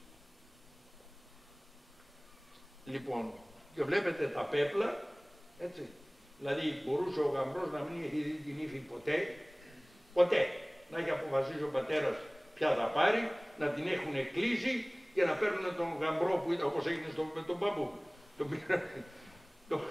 Λοιπόν, και βλέπετε τα πέπλα, έτσι. Δηλαδή μπορούσε ο γαμπρός να μην έχει δει την ύφη ποτέ, ποτέ. Να έχει αποφασίσει ο πατέρας ποια θα πάρει, να την έχουν κλείσει και να παίρνουν τον γαμπρό που ήταν όπως έγινε στο, με τον μπαμπού. Το, το,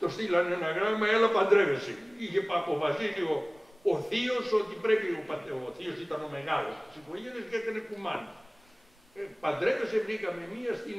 το στείλανε ένα γράμμα, έλα παντρεύεσαι. Είχε αποφασίσει ο, ο θείος ότι πρέπει, ο, ο θείος ήταν ο μεγάλος της οικογένειας και έκανε κουμάνι. Ε, παντρεύεσαι, βρήκαμε μία στην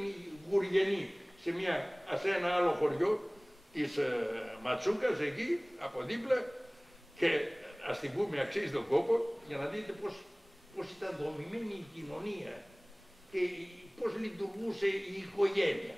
Γουργενή, σε, μια, σε ένα άλλο χωριό της ε, Ματσούκας, εκεί από δίπλα και ας την πούμε αξίζει τον κόπο για να δείτε πώ πώς ήταν δομημένη η κοινωνία και πώς λειτουργούσε η οικογένεια.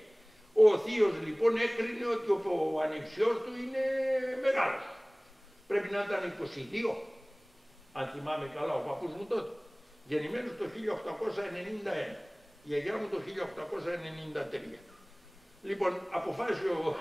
Ο θείος λοιπόν έκρινε ότι ο, ο ανιψιός του είναι μεγάλος. Πρέπει να ήταν 22, αν θυμάμαι καλά, ο παππούς μου τότε. Γεννημένος το 1891. Η γιαγιά μου το 1893. Λοιπόν, αποφάσισε ο,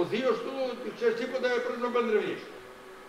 ο θείος του ότι ξέρεις τίποτα πρέπει να παντρευτείς.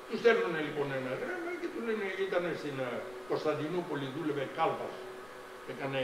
Τους στέλνουν λοιπόν ένα γράμμα και του λένε ήταν στην ε, Κωνσταντινούπολη, δούλευε κάλπας. Έκανε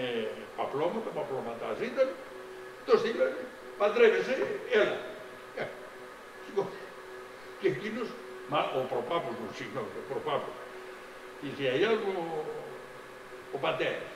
παπλώματα, παπλωματάς ήταν Το στείλανε, παντρεύεσαι, έλα. Ε, και εκείνος, μα ο προπάπος μου, συγγνώμη, ο προπάπος, της γιαγιάς μου, ο πατέρας,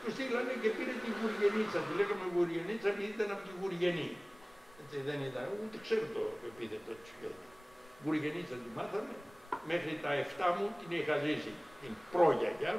του στείλανε και πήρε τη Γουργενίτσα, τη λέγαμε Γουργενίτσα γιατί ήταν από τη Γουργενή. Έτσι δεν ήταν, ούτε ξέρω το επίθετο της Γουργενίτσα τη μάθαμε, μέχρι τα 7 μου την είχα ζήσει, την πρόγιαγια,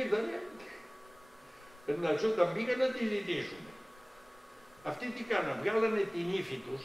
ήρθανε, εντάξει όταν πήγαν να τη ζητήσουμε. Αυτοί τι κάνανε, βγάλανε την ύφη τους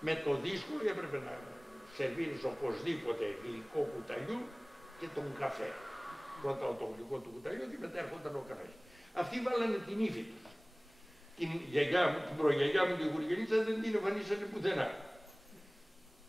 με το δίσκο, έπρεπε να σερβίρεις οπωσδήποτε γλυκό κουταλιού και τον καφέ. Πρώτα το γλυκό του κουταλιού και μετά έρχονταν ο καφές. Αυτοί βάλανε την ύφη τους. Την γιαγιά μου, την προγιαγιά μου, την γουργενίτσα δεν την εμφανίσανε πουθενά.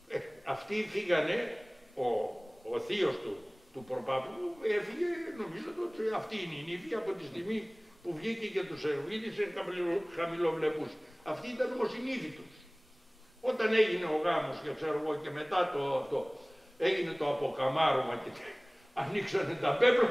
Ε, αυτοί φύγανε, ο, ο θείος του, του προπάπου έφυγε, νομίζω ότι αυτή είναι η νύφη από τη στιγμή που βγήκε και τους σερβίδησε χαμηλοβλεπούς. Αυτή ήταν όμως η νύφη τους. Όταν έγινε ο γάμος και ξέρω εγώ και μετά το, το έγινε το αποκαμάρωμα και ανοίξανε τα πέπλα,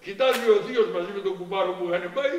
κοιτάζει ο θείος μαζί με τον κουμπάρο που είχαν πάει,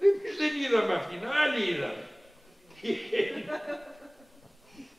εμείς δεν είδαμε αυτήν, άλλοι είδαμε.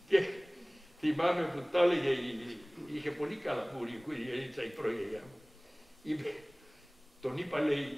και θυμάμαι που τα έλεγε, είχε πολύ καλά μουρή η προγιαγιά μου. Είπε, τον είπα λέει,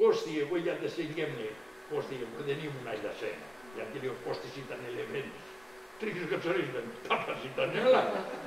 Κώστη εγώ για δεν σε γέμνε. Κώστη εγώ δεν ήμουν για σένα. Γιατί λέει ο Κώστης ήταν ελεμένος. Τρίχες κατσορίες ήταν, τάπας ήταν, αλλά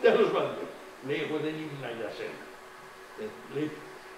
τέλος πάντων. Λέει εγώ δεν ήμουν για σένα. Ε, λέει,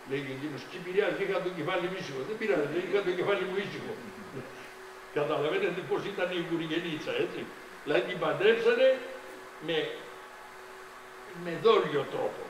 λέει και εκείνος, Κυπηριά, είχα το κεφάλι μου ήσυχο. Δεν πειράζει, λέει, είχα το κεφάλι μου ήσυχο. Καταλαβαίνετε πώς ήταν η γουργενίτσα, έτσι. Δηλαδή την παντρέψανε με, με δόλιο τρόπο.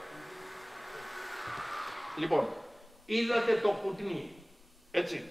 Λοιπόν, είδατε το κουτνί. Έτσι.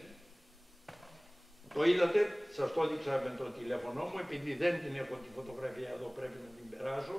Το είδατε, σας το έδειξα με το τηλέφωνο μου, επειδή δεν την έχω τη φωτογραφία εδώ πρέπει να την περάσω,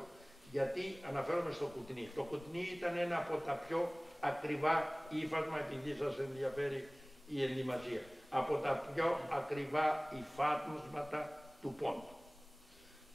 γιατί αναφέρομαι στο κουτνί. Το κουτνί ήταν ένα από τα πιο ακριβά ύφασμα, επειδή σας ενδιαφέρει η ενδυμασία, από τα πιο ακριβά υφάσματα του πόντου.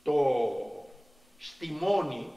Το στιμόνι,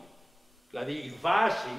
δηλαδή η βάση,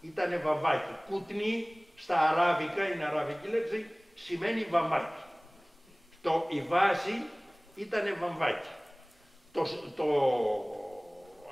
ήταν βαβάκι. Κουτνί στα αράβικα, είναι αραβική λέξη, σημαίνει βαμβάκι. Το, η βάση ήταν βαμβάκι. Το, το,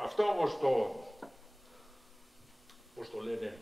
αυτό όμως το, πώς το λένε,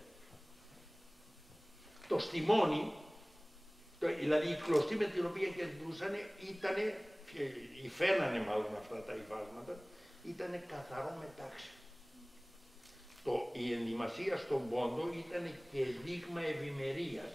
το στιμόνι, το, δηλαδή η κλωστή με την οποία κεντρούσαν ήταν, υφαίνανε μάλλον αυτά τα υφάσματα, ήταν καθαρό μετάξι. Το, η ενδυμασία στον πόντο ήταν και δείγμα ευημερίας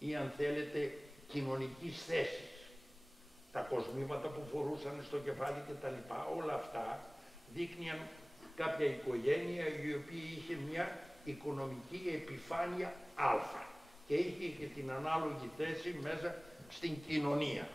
ή αν θέλετε κοινωνικής θέσης. Τα κοσμήματα που φορούσαν στο κεφάλι και τα λοιπά, όλα αυτά δείχνιαν κάποια οικογένεια η οποία είχε μια οικονομική επιφάνεια α και είχε και την ανάλογη θέση μέσα στην κοινωνία.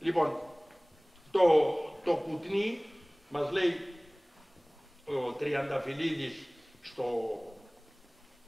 Λοιπόν, το, το κουτνί μας λέει ο Τριανταφυλλίδης στο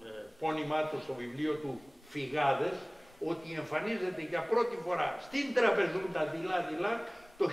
ε, πόνημά του, στο βιβλίο του «Φυγάδες», ότι εμφανίζεται για πρώτη φορά στην τραπεζούντα δειλά-δειλά το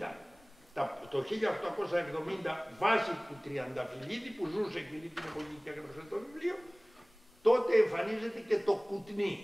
1870. Το 1870 βάσει του Τριανταφυλλίδη που ζούσε εκείνη την εποχή και έγραψε το βιβλίο, τότε εμφανίζεται και το κουτνί,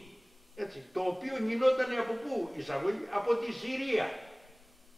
έτσι, το οποίο γινόταν από πού εισαγωγή, από τη Συρία,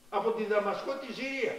από τη Δαμασκό τη Συρία.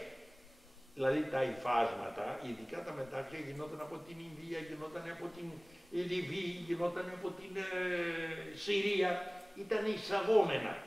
Δηλαδή τα υφάσματα, ειδικά τα μετάξια, γινόταν από την Ινδία, γινόταν από την η Λιβύη, γινόταν από την ε, Συρία, ήταν εισαγόμενα.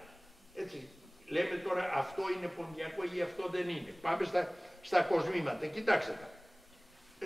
Έτσι. Λέμε τώρα αυτό είναι ποντιακό ή αυτό δεν είναι. Πάμε στα, στα κοσμήματα. Κοιτάξτε τα.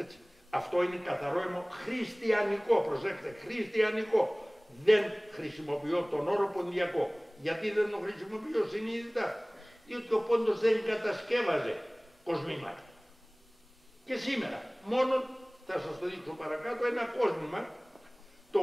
Έτσι. Αυτό είναι καθαρό αίμο χριστιανικό. Προσέξτε, χριστιανικό. Δεν χρησιμοποιώ τον όρο ποντιακό. Γιατί δεν τον χρησιμοποιώ συνείδητα; Διότι ο πόντος δεν κατασκεύαζε κοσμήματα. Και σήμερα μόνο θα σας το δείξω παρακάτω, ένα κόσμημα, το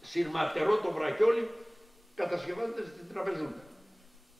σειρματερό το βραχιόλι, κατασκευάζεται στην τραπεζούνα.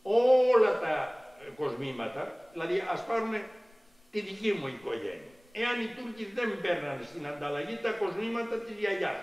Όλα τα κοσμήματα, δηλαδή ας πάρουμε τη δική μου οικογένεια. Εάν οι Τούρκοι δεν παίρνανε στην ανταλλαγή τα κοσμήματα της γιαγιάς,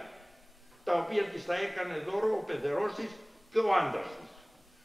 τα οποία της τα έκανε δώρο ο πεθερός της και ο άντρας της.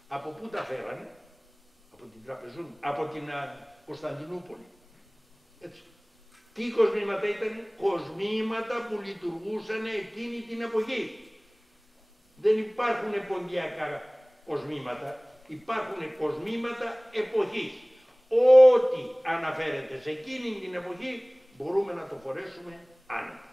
Από πού τα φέρανε, από την τραπεζούνα, από την Κωνσταντινούπολη. Έτσι. Τι κοσμήματα ήταν, κοσμήματα που λειτουργούσαν εκείνη την εποχή. Δεν υπάρχουν ποντιακά κοσμήματα, υπάρχουν κοσμήματα εποχής. Ό,τι αναφέρεται σε εκείνη την εποχή μπορούμε να το φορέσουμε άνετα.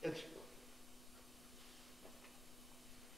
Έτσι.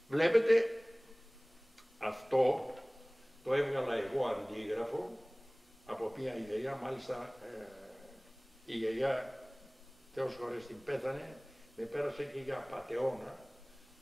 Βλέπετε αυτό το έβγαλα εγώ αντίγραφο από μια γιαγιά, μάλιστα ε, η γιαγιά, Θεός χωρίς την πέθανε, με πέρασε και για πατεώνα,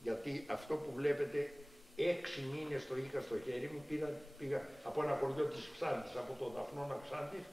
γιατί αυτό που βλέπετε έξι μήνες το είχα στο χέρι μου, πήγα, πήγα από ένα χωριό της Ξάντης, από το Δαφνόνα Ξάντης,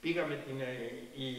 πήγα με την, ε, η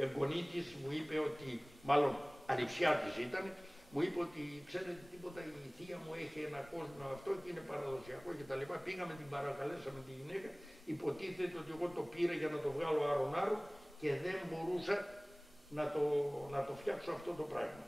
εγγονή της, μου είπε ότι, μάλλον αριψιά της ήταν, μου είπε ότι ξέρετε τίποτα η θεία μου έχει ένα κόσμο αυτό και είναι παραδοσιακό και τα λοιπά. Πήγαμε την παρακαλέσαμε τη γυναίκα, υποτίθεται ότι εγώ το πήρα για να το βγάλω άρον και δεν μπορούσα να το, να το φτιάξω αυτό το πράγμα.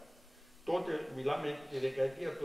Τότε μιλάμε τη δεκαετία του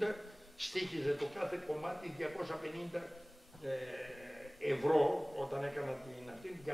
90, στήχιζε το κάθε κομμάτι 250 ε, ευρώ όταν έκανα την αυτή, 250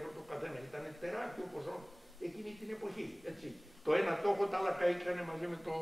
ευρώ το καθένα. Ήταν τεράστιο ποσό εκείνη την εποχή. Έτσι. Το ένα τόχο, τα άλλα καήκανε μαζί με το,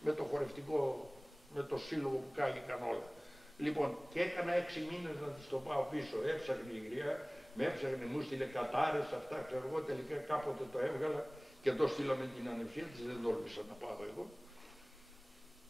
με το χορευτικό, με το σύλλογο που κάηκαν όλα. Λοιπόν, και έκανα έξι μήνες να τη το πάω πίσω. Έψαχνε η γριά, με έψαχνε, μου στείλε κατάρε, αυτά ξέρω εγώ. Τελικά κάποτε το έβγαλα και το στείλα με την ανεψία της, δεν τόλμησα να πάω εγώ.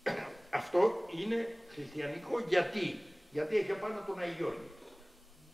Αυτό είναι χριστιανικό γιατί, γιατί έχει πάνω τον Αγιώνη.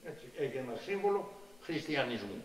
Έτσι, έχει ένα σύμβολο χριστιανισμού.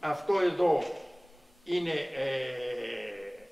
Αυτό εδώ είναι ε,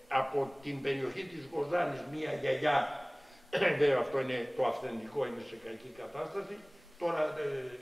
από την περιοχή της Γοζάνης μία γιαγιά, βέβαια αυτό είναι το αυθεντικό, είναι σε κακή κατάσταση, τώρα ε,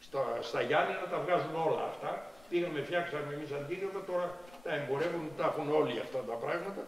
στα, στα Γιάννενα τα βγάζουν όλα αυτά, πήγαμε, φτιάξαμε εμείς αντίγραφα, τώρα τα εμπορεύουν, τα έχουν όλοι αυτά τα πράγματα.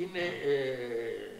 είναι ε,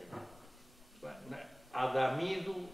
Αδαμίδου,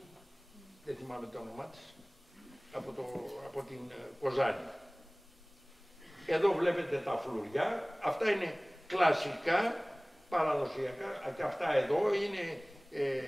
δεν θυμάμαι το όνομά της, από, το, από την ε, Κοζάνη. Εδώ βλέπετε τα φλουριά, αυτά είναι κλασικά, παραδοσιακά και αυτά εδώ είναι ε,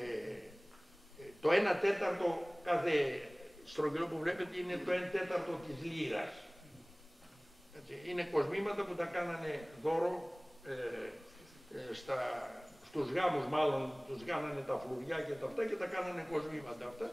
το 1 τέταρτο κάθε στρογγυλό που βλέπετε είναι το 1 τέταρτο της λύρας. Είναι κοσμήματα που τα κάνανε δώρο ε, ε, στα, στους γάμους μάλλον, τους κάνανε τα φλουριά και τα αυτά και τα κάνανε κοσμήματα αυτά.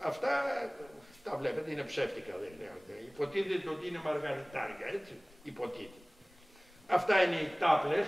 Αυτά τα βλέπετε, είναι ψεύτικα δεν είναι. Υποτίθεται ότι είναι μαργαριτάρια, έτσι. Υποτίθεται. Αυτά είναι οι τάπλες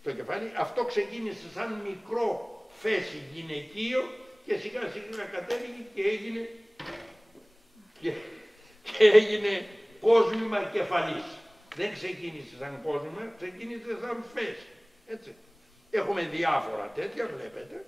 στο κεφάλι. Αυτό ξεκίνησε σαν μικρό φέση γυναικείο και σιγά σιγά κατέβηκε και έγινε και, και έγινε κόσμημα κεφαλής. Δεν ξεκίνησε σαν κόσμημα, ξεκίνησε σαν φέση. Έτσι. Έχουμε διάφορα τέτοια, βλέπετε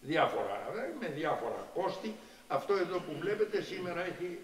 διάφορα, με διάφορα κόστη. Αυτό εδώ που βλέπετε σήμερα έχει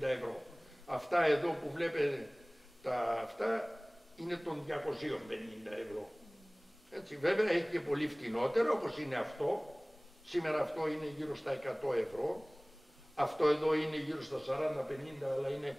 150 ευρώ. Αυτά εδώ που βλέπετε τα αυτά είναι των 250 ευρώ. Έτσι, βέβαια έχει και πολύ φτηνότερο όπως είναι αυτό. Σήμερα αυτό είναι γύρω στα 100 ευρώ. Αυτό εδώ είναι γύρω στα 40-50 αλλά είναι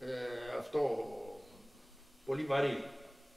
ε, αυτό πολύ βαρύ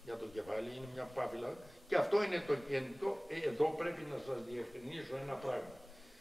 για το κεφάλι, είναι μια πάβιλα. Και αυτό είναι το κέντρο. Ε, εδώ πρέπει να σας διευκρινίσω ένα πράγμα.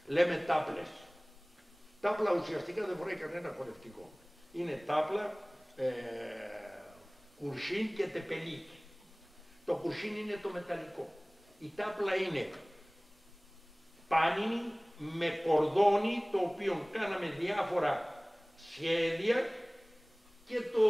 Λέμε τάπλες. Τάπλα ουσιαστικά δεν φοράει κανένα χορευτικό. Είναι τάπλα, ε, κουρσίν και τεπελίκι. Το κουρσίν είναι το μεταλλικό. Η τάπλα είναι πάνινη με κορδόνι το οποίο κάναμε διάφορα σχέδια και το,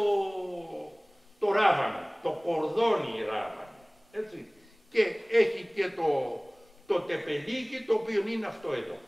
το ράβανο, το κορδόνι ράβανο. Έτσι και έχει και το, το τεπελίκι το οποίο είναι αυτό εδώ.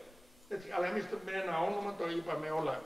Έτσι, αλλά εμείς με ένα όνομα το είπαμε όλα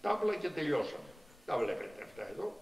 τάπλα και τελειώσαμε. Τα βλέπετε αυτά εδώ,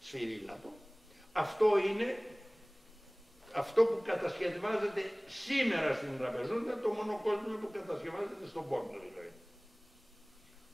σφυρίλατο. Αυτό είναι αυτό που κατασκευάζεται σήμερα στην τραπεζούντα, το μόνο κόσμο που κατασκευάζεται στον πόνο δηλαδή.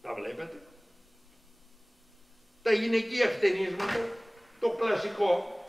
Τα βλέπετε. Τα γυναικεία χτενίσματα, το κλασικό,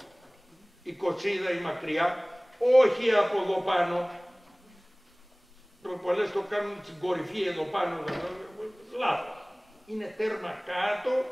η κοτσίδα, η μακριά, όχι από εδώ πάνω. Πολλές το κάνουν στην κορυφή εδώ πάνω. Λάθος. Είναι τέρμα κάτω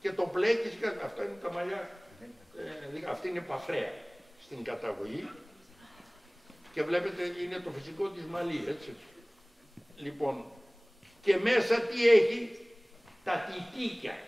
και το πλέκεις και αυτά είναι τα μαλλιά. Ε, αυτή είναι παφρέα στην καταγωγή. Και βλέπετε είναι το φυσικό της μαλλί, έτσι. Λοιπόν, και μέσα τι έχει, τα τιτίκια.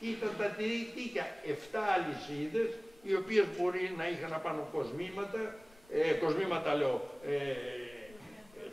Τι ήταν τα τιτίκια, 7 αλυσίδες, οι οποίες μπορεί να είχαν πάνω κοσμήματα, ε, κοσμήματα λέω, ε,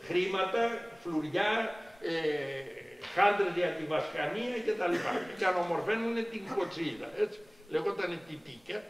χρήματα, φλουριά, ε, χάντρες για τη βασκανία και τα λοιπά. Και ανομορφαίνουν την κοτσίδα, έτσι. Λεγόταν τιτίκια.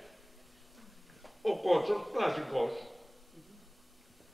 Ο κότσος, κλασικός.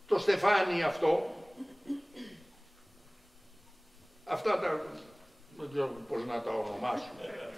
Το στεφάνι αυτό. Αυτά τα, δεν ξέρω πώς να τα ονομάσουμε.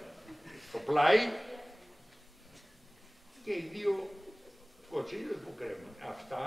Το πλάι και οι δύο κοτσίδες που κρέμουν. Αυτά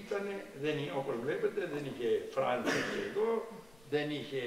ήταν, δεν, όπως βλέπετε, δεν είχε φράντσες εδώ, δεν είχε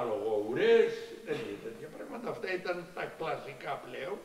αλογοουρές, δεν είχε τέτοια πράγματα. Αυτά ήταν τα κλασικά πλέον.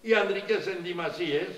Οι ανδρικές ενδυμασίες,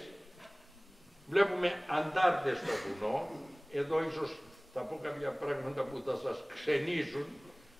βλέπουμε αντάρτες στο βουνό, εδώ ίσως θα πω κάποια πράγματα που θα σας ξενήσουν,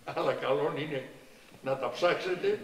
αλλά καλό είναι να τα ψάξετε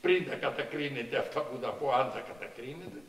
πριν τα κατακρίνετε αυτά που θα πω, αν τα κατακρίνετε.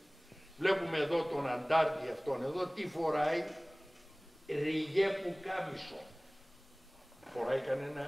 Βλέπουμε εδώ τον αντάρτη αυτόν εδώ, τι φοράει, ριγέ που κάμισο. Φοράει κανένα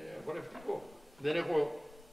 ε, χορευτικό. Δεν έχω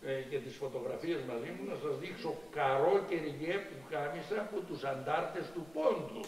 ε, και τις φωτογραφίες μαζί μου να σας δείξω καρό και ριγέ που κάμισα από τους αντάρτες του πόντου.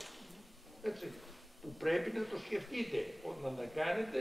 Έτσι, που πρέπει να το σκεφτείτε. Όταν τα κάνετε,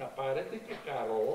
να πάρετε και καρό,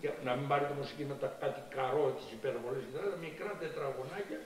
και να μην πάρετε μουσική με τα κάτι καρό της υπερβολής, δηλαδή μικρά τετραγωνάκια,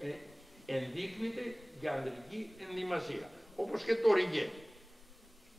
ε, ενδείκνυται για ανδρική ενδυμασία. Όπως και το ριγέ.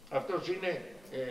Αυτός είναι ε,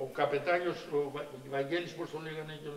ο καπετάνιος, ο Βαγγέλης, πώς τον λέγανε και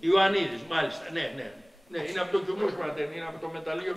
Ιωαννίδης, μάλιστα, ναι, ναι. Ναι, είναι από το Κιουμούσματεν, είναι από το μεταλλείο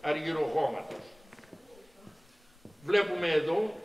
αργυροχώματος. Βλέπουμε εδώ,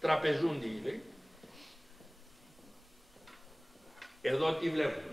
τραπεζούντι λέει. Εδώ τι βλέπουμε.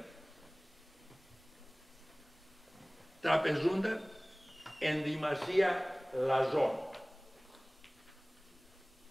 Τραπεζούντα ενδυμασία λαζών.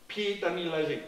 Ποιοι ήταν οι λαζοί;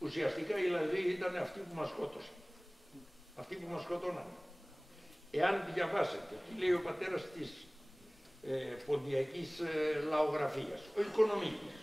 Ουσιαστικά οι λαζοί ήταν αυτοί που μας σκότωσαν. Αυτοί που μας σκοτώναν. Εάν διαβάσετε, τι λέει ο πατέρας της ε, ποντιακής ε, λαογραφίας, ο οικονομικός,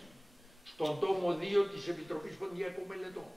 στον τόμο 2 της Επιτροπής Ποντιακών Μελετών,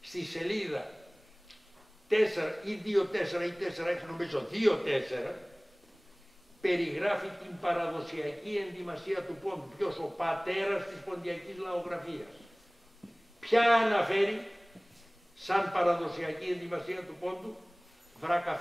στη σελίδα 4 ή 2-4 ή 4 νομίζω 2-4, περιγράφει την παραδοσιακή ενδυμασία του πόντου. Ποιος ο πατέρας της ποντιακής λαογραφίας. Ποια αναφέρει σαν παραδοσιακή ενδυμασία του πόντου βράκα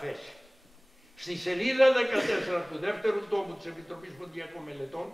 Στη σελίδα 14 του δεύτερου τόμου της Επιτροπής Ποντιακών Μελετών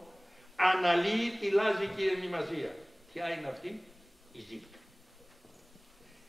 αναλύει τη λάζικη ενδυμασία. Ποια είναι αυτή, η ζύπκα.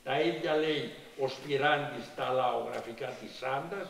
Τα ίδια λέει ο Σπυράντης στα λαογραφικά της Σάντας,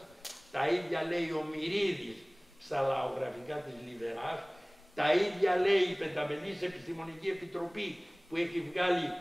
τα ίδια λέει ο Μυρίδης στα λαογραφικά της Λιβεράς. Τα ίδια λέει η Πενταμελής Επιστημονική Επιτροπή που έχει βγάλει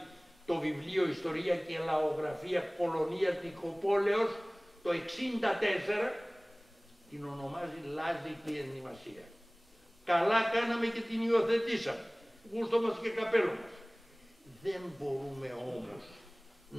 το βιβλίο Ιστορία και Λαογραφία Πολωνίας Νικοπόλεως το 64 την ονομάζει Λάζικη Ενδυμασία. Καλά κάναμε και την υιοθετήσαμε. Γούστο μας και καπέλο μας. Δεν μπορούμε όμως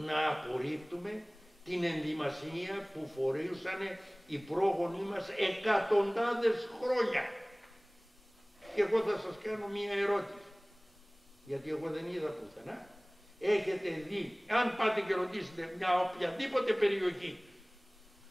να απορρίπτουμε την ενδυμασία που φορούσαν οι πρόγονοί μας εκατοντάδες χρόνια. Και εγώ θα σας κάνω μία ερώτηση, γιατί εγώ δεν είδα πουθενά. Έχετε δει, αν πάτε και ρωτήσετε μια οποιαδήποτε περιοχή,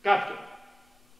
κάποιον,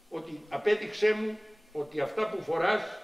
ότι απέδειξέ μου ότι αυτά που φοράς,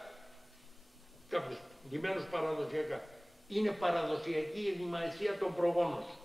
κάποιος ντυμένος παραδοσιακά, είναι παραδοσιακή ενδυμασία των προγόνων σου.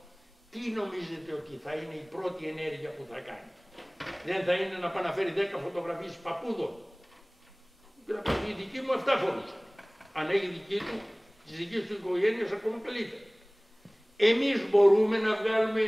Τι νομίζετε ότι θα είναι η πρώτη ενέργεια που θα κάνει; Δεν θα είναι να πάει να φέρει 10 φωτογραφίες παππούδων. Και να πει η δική μου αυτά φορούσε. Αν έχει δική του, της δικής του οικογένειας ακόμα καλύτερα. Εμείς μπορούμε να βγάλουμε,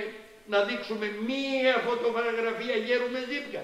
να δείξουμε μία φωτογραφία γέρου με ζύπια.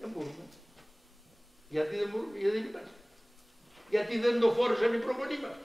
Δεν μπορούμε. Γιατί δεν μπορούμε, γιατί δεν υπάρχει. Γιατί δεν το φόρεσαν οι προγονείς μας.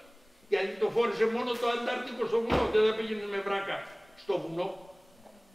Γιατί το φόρεσε μόνο το Αντάρτικο στο βουνό, δεν θα πήγαινε με βράκα στο βουνό.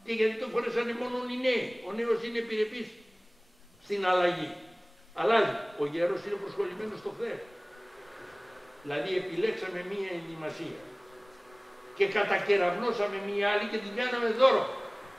Και γιατί το φόρεσαν μόνο οι νέοι. Ο νέος είναι επιρρεπής στην αλλαγή. Αλλάζει. Ο γέρος είναι προσχολημένος στο χθες. Δηλαδή επιλέξαμε μία ενδυμασία και κατακεραυνώσαμε μία άλλη και την κάναμε δώρο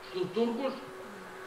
στους Τούρκους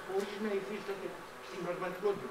χωρίς να υφίσταται στην πραγματικότητα.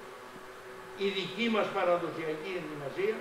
Η δική μας παραδοσιακή ενδυμασία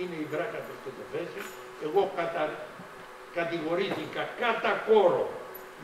είναι η βράκα και το θέση. Εγώ κατα... κατηγορήθηκα κατά κόρο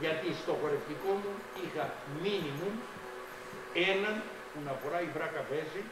γιατί στο χορευτικό μου είχα μίνιμουμ έναν που να φοράει βράκα φέση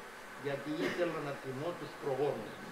γιατί ήθελα να τιμώ τους προγόνους μου.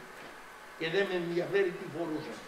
και δεν με ενδιαφέρει τι φορούσαν.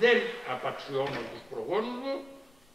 Δεν απαξιώνω τους προγόνους μου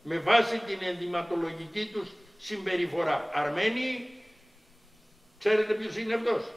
με βάση την ενδυματολογική τους συμπεριφορά. Αρμένοι, ξέρετε ποιος είναι αυτός;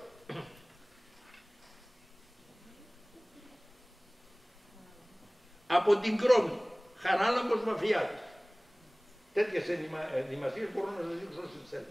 Από την Κρόμη, Χαράλαμπος Μαφιάτης. Τέτοιες ενδυμασίες μπορώ να σας δείξω όσοι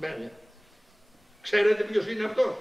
θέλετε. Ξέρετε ποιος είναι αυτός;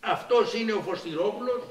Αυτός είναι ο Φωστηρόπουλος,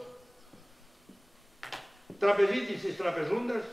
τραπεζίτης της τραπεζούντας,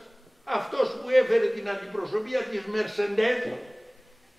αυτός που έφερε την αντιπροσωπεία της Μερσεντές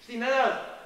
στην Ελλάδα.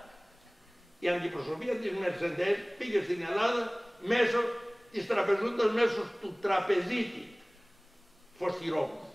Η αντιπροσωπεία της Μερσεντές πήγε στην Ελλάδα μέσω της τραπεζούντας, μέσω του τραπεζίτη Φωστηρόπουλου.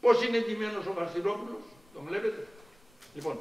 Πώς είναι εντυμένος ο Φωστηρόπουλος, τον βλέπετε; Λοιπόν,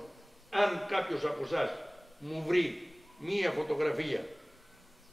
αν κάποιος από εσάς μου βρει μία φωτογραφία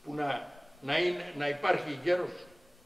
που να, να, είναι, να υπάρχει γέρος,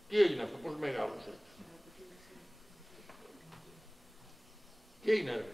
τι έγινε αυτό, πώς μεγάλωσε; Τι είναι ρε.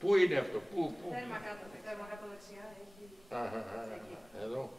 Πού είναι αυτό, πού, πού; Τέρμα κάτω, τέρμα κάτω δεξιά έχει... Αχα, εδώ,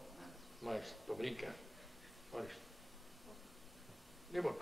μάλιστα, το βρήκα. Μάλιστα. Λοιπόν,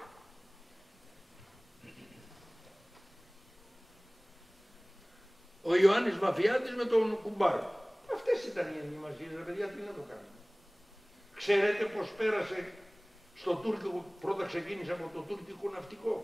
ο Ιωάννης Μαφιάτης με τον Κουμπάρο. Αυτές ήταν οι ενημασίες, ρε παιδιά, τι να το κάνουμε. Ξέρετε πως πέρασε στο τουρκικό, πρώτα ξεκίνησε από το τουρκικό ναυτικό.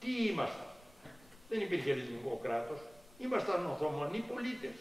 Τι ήμασταν. Δεν υπήρχε ελληνικό κράτος. Ήμασταν Οθωμανοί πολίτες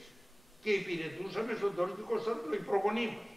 και υπηρετούσαμε στον τουρκικό στρατό, οι προγονείς μας.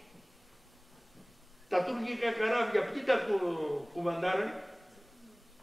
Τα τουρκικά καράβια, ποιοι τα κουβαντάραν,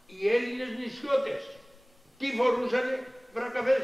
οι Έλληνες νησιώτες. Τι φορούσανε, βρακαφές.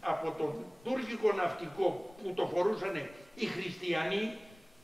Από τον τουρκικό ναυτικό που το φορούσαν οι χριστιανοί,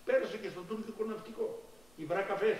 πέρασε και στο τουρκικό ναυτικό. Οι βρακαφές.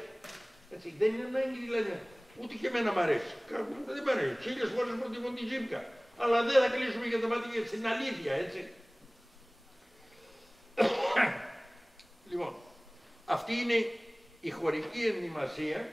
Έτσι, δεν είναι ανάγκη δηλαδή Ούτε και εμένα μ' αρέσει. Δεν μ' αρέσει. Χίλιες φορές προτιμώ την Τζίμκα. Αλλά δεν θα κλείσουμε για το μάτι για την αλήθεια, έτσι. λοιπόν, αυτή είναι η χωρική ενδυμασία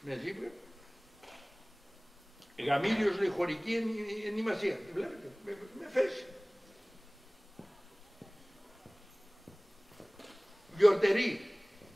με Τζίμκα. Γαμήλιος λέει χωρική ενδυμασία. Τη βλέπετε, με, με φέση. Γιορτερή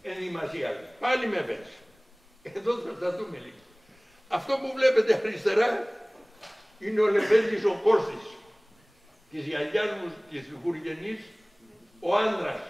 ενδυμασία. Πάλι με φέση. Εδώ θα τα δούμε λίγο. Αυτό που βλέπετε αριστερά είναι ο Λεπέντης ο Κώστης της γιαγιάς μου της Χουργενής, ο άντρας.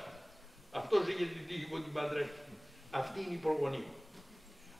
Αυτός είχε την τύχη που την παντρεύτηκε. Αυτή είναι η προγονή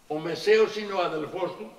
Ο Μεσαίος είναι ο αδελφός του,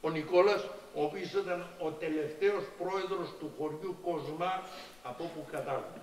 ο Νικόλας, ο οποίος ήταν ο τελευταίος πρόεδρος του χωριού Κοσμά από όπου κατάγουν.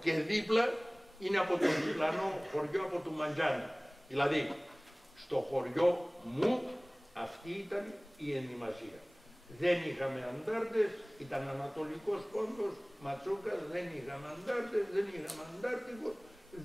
Και δίπλα είναι από το διπλανό χωριό από το Μαντζάνι. Δηλαδή, στο χωριό μου αυτή ήταν η ενημασία. Δεν είχαμε αντάρτες, ήταν ανατολικός πόντος, Ματσούκας, δεν είχαμε αντάρτες, δεν είχαμε αντάρτικο,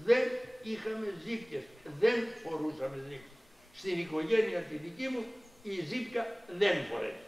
δεν είχαμε ζύπκες, δεν φορούσαμε ζύπκες. Στην οικογένεια τη δική μου η ζύπκα δεν φορέται.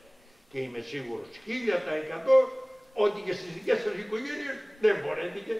Και είμαι σίγουρος χίλια τα εκατό ότι και στις δικές σας οικογένειες δεν φορέθηκε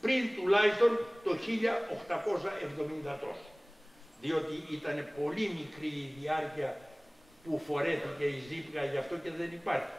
πριν τουλάχιστον το 1870 τόσο. Διότι ήταν πολύ μικρή η διάρκεια που φορέθηκε η ζύπκα, γι' αυτό και δεν υπάρχει.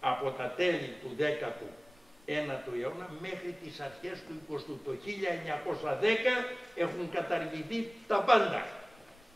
Από τα τέλη του 19ου αιώνα μέχρι τις αρχές του 20ου. Το 1910 έχουν καταργηθεί τα πάντα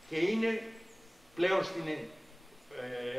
και είναι πλέον στην ε,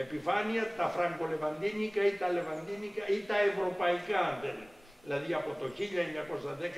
επιφάνεια τα φραγκολεβαντίνικα ή τα λεβαντίνικα ή τα ευρωπαϊκά αν θέλετε. Δηλαδή από το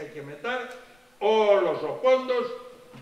1910 και μετά όλος ο πόντος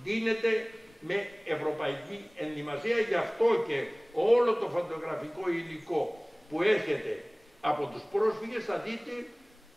δίνεται με ευρωπαϊκή ενδυμασία, γι' αυτό και όλο το φωτογραφικό υλικό που έρχεται από τους πρόσφυγες θα δείτε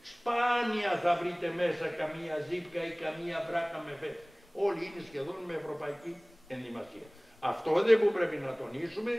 σπάνια θα βρείτε μέσα καμία ζύπκα ή καμία μπράκα με φέτα. Όλοι είναι σχεδόν με ευρωπαϊκή ενδυμασία. Αυτό δεν που πρέπει να τονίσουμε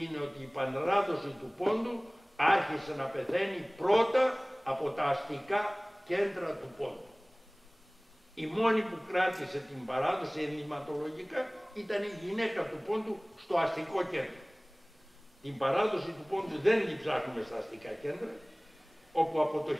είναι ότι η πανράδοση του πόντου άρχισε να πεθαίνει πρώτα από τα αστικά κέντρα του πόντου. Η μόνη που κράτησε την παράδοση ενδυματολογικά ήταν η γυναίκα του πόντου στο αστικό κέντρο. Την παράδοση του πόντου δεν την ψάχνουμε στα αστικά κέντρα, όπου από το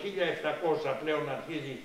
1700 πλέον αρχίζει,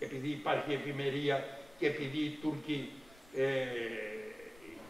επειδή υπάρχει ευημερία και επειδή οι Τούρκοι ε,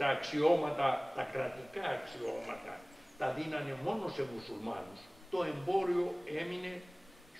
τα αξιώματα, τα κρατικά αξιώματα, τα δίνανε μόνο σε μουσουλμάνους. Το εμπόριο έμεινε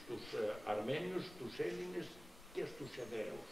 στους ε, Αρμένιους, στους Έλληνες και στους Εβραίους.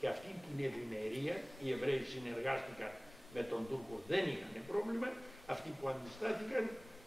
Και αυτή την ευημερία οι Εβραίοι συνεργάστηκαν με τον Τούρκο, δεν είχαν πρόβλημα. Αυτοί που αντιστάθηκαν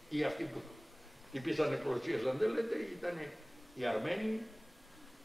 ή αυτοί που τυπήσανε προσίες, αν δεν λέτε, ήταν οι Αρμένοι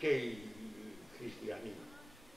και οι Χριστιανοί.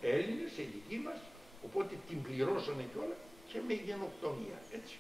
Έλληνες, οι δικοί μας, οπότε την πληρώσανε κιόλας και με γενοκτονία, έτσι.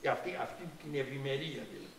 Και αυτή, αυτή την ευημερία δηλαδή.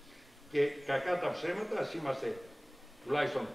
Και κακά τα ψέματα, ας είμαστε τουλάχιστον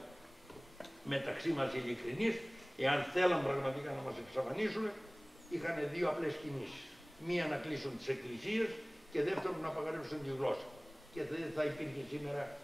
μεταξύ μας ειλικρινείς, εάν θέλαν πραγματικά να μας εξαφανίσουν, είχαν δύο απλές κινήσεις. Μία να κλείσουν τις εκκλησίες και δεύτερον να απαγορεύσουν τη γλώσσα. Και δεν θα υπήρχε σήμερα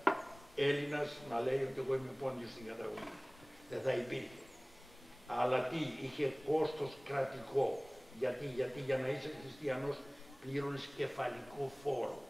Έλληνας να λέει ότι εγώ είμαι πόντιος στην καταγωγή. Δεν θα υπήρχε. Αλλά τι, είχε κόστος κρατικό. Γιατί, γιατί για να είσαι χριστιανός πλήρωνες κεφαλικό φόρο.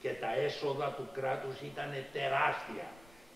Και τα έσοδα του κράτους ήταν τεράστια.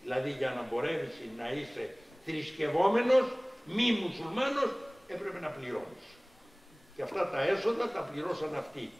Δηλαδή για να μπορέσεις να είσαι θρησκευόμενος, μη μουσουλμάνος, έπρεπε να πληρώνεις. Και αυτά τα έσοδα τα πληρώσαν αυτοί.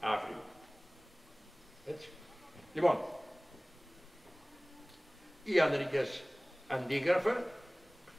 Αύριο. Έτσι. Λοιπόν, οι ανδρικές αντίγραφα,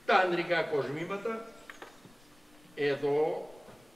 τα ανδρικά κοσμήματα, εδώ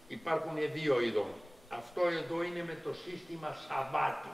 υπάρχουν δύο είδων. Αυτό εδώ είναι με το σύστημα Σαββάτη.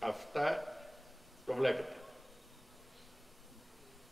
Αυτά το βλέπετε.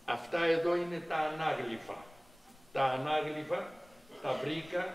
Αυτά εδώ είναι τα ανάγλυφα. Τα ανάγλυφα τα βρήκα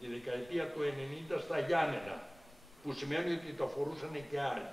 τη δεκαετία του 90 στα Γιάννενα, που σημαίνει ότι το φορούσαν και άλλοι.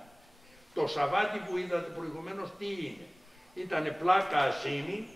Το Σαββάτι που είδατε προηγουμένως τι είναι; Ήτανε πλάκα ασύνη,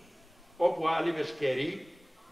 όπου άλυβες κερί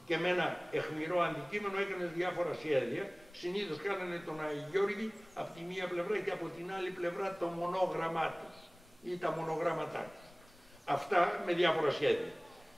και με ένα εχμηρό αντικείμενο έκανες διάφορα σχέδια. Συνήθως κάνανε τον Αγιώργη από τη μία πλευρά και από την άλλη πλευρά το μονόγραμμά τους ή τα μονογράμματά τους. Αυτά με διάφορα σχέδια.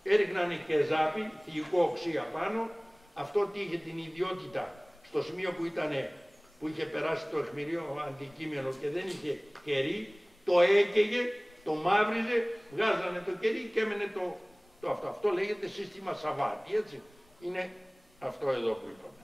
Έριχναν και ζάπη, θηλυκό οξύ πάνω, αυτό τι είχε την ιδιότητα στο σημείο που, ήτανε, που είχε περάσει το αιχμηρίο αντικείμενο και δεν είχε κερί, το έκαιγε, το μαύριζε, βγάζανε το κερί και έμενε το, το αυτό. Αυτό λέγεται σύστημα Σαββάτη, έτσι. Είναι αυτό εδώ που είπαμε.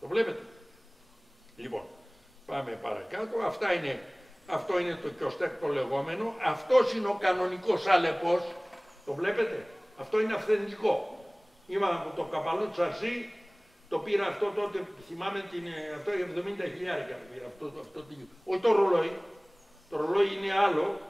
Το βλέπετε. Λοιπόν, πάμε παρακάτω. Αυτά είναι, αυτό είναι το κιοστέκ το λεγόμενο. Αυτός είναι ο κανονικός άλεπος. Το βλέπετε. Αυτό είναι αυθεντικό. Είμαι από το καπαλό τσαρσί, το πήρα αυτό τότε, θυμάμαι την, ε, αυτό για 70 χιλιάρικα το πήρα, αυτό, αυτό, αυτό, όχι το ρολόι, το ρολόι είναι άλλο,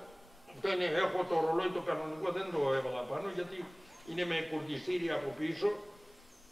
αυτό είναι, έχω το ρολόι το κανονικό, δεν το έβαλα πάνω, γιατί είναι με κουρδιστήρια από πίσω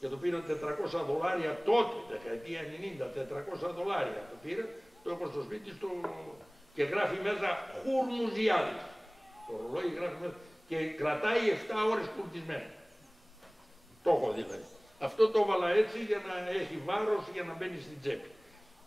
και το πήρα 400 δολάρια τότε, δεκαετία 90, 400 δολάρια το πήρα, το έχω στο σπίτι στο... και γράφει μέσα χουρμουζιάδης. Το ρολόι γράφει μέσα και κρατάει 7 ώρες κουρδισμένο. Το έχω δηλαδή. Αυτό το έβαλα έτσι για να έχει βάρος, για να μπαίνει στην τσέπη.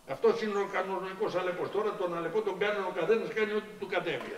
Αυτός είναι ο κανονικός αλεπό. Τώρα τον αλεπό τον κάνει ο καθένας, κάνει ό,τι του κατέβει.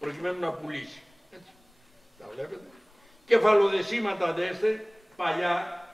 Προκειμένου να πουλήσει. Έτσι. Τα βλέπετε. Κεφαλοδεσίματα δέστε, παλιά,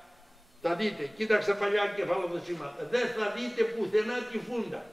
θα δείτε, κοίταξε παλιά κεφαλοδεσίματα. Δεν θα δείτε πουθενά τη φούντα.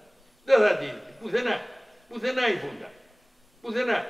Δεν θα δείτε, πουθενά. Πουθενά η φούντα. Πουθενά.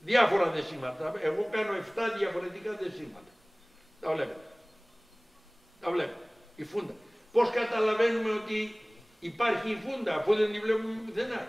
Διάφορα δεσίματα. Εγώ κάνω 7 διαφορετικά δεσίματα. Τα βλέπετε. Τα βλέπετε. Η φούντα. Πώς καταλαβαίνουμε ότι υπάρχει η φούντα αφού δεν τη βλέπουμε πουθενά;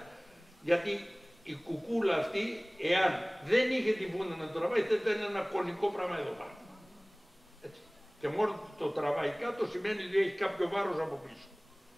Γιατί η κουκούλα αυτή, εάν δεν είχε την φούντα να τραβάει, θα ήταν ένα κονικό πράγμα εδώ πάνω. Έτσι. Και μόνο το τραβάει κάτω σημαίνει ότι έχει κάποιο βάρος από πίσω.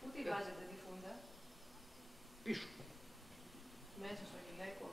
Πού τη βάζετε τη φούντα; Πίσω. Μέσα στο γυλαίκο;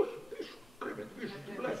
Όχι, πίσω. Κρέμεται πίσω, στην πλάτη.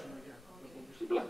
Στην πλάτη.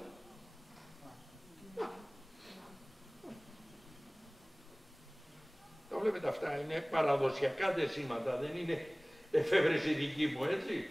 Τα βλέπετε αυτά, είναι παραδοσιακά δεσίματα, δεν είναι εφεύρεση δική μου, έτσι.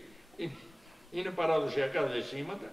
Είναι, παραδοσιακά δεσίματα,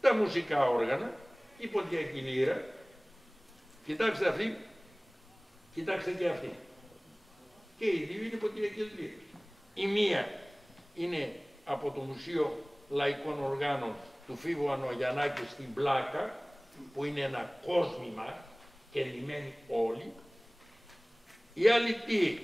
τα μουσικά όργανα, η ποντιακή λύρα. Κοιτάξτε αυτή, κοιτάξτε και αυτή. Και οι δύο είναι ποντιακές λύρες. Η μία είναι από το Μουσείο Λαϊκών Οργάνων του Φίβου Ανογιαννάκη στην Πλάκα, που είναι ένα κόσμημα και λιμένοι όλοι, η άλλη τι;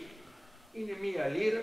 Είναι μία λίρα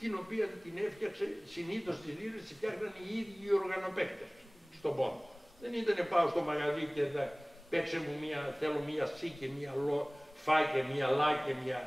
την οποία την έφτιαξε συνήθως τις λίρες τις φτιάχναν οι ίδιοι οι οργανοπαίκτες στον πόνο. Δεν ήταν πάω στο μαγαζί και θα παίξε μου μία, θέλω μία σί και μία λο, φά και μία λά και μία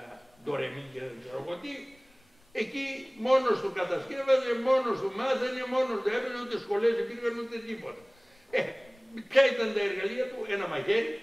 ντορεμή και δεν ξέρω εγώ τι. Εκεί μόνος του κατασκεύαζε, μόνος του μάθαινε, μόνος του έπαιρνε, ούτε σχολές υπήρχαν ούτε τίποτα. Ε, ποια ήταν τα εργαλεία του, ένα μαχαίρι,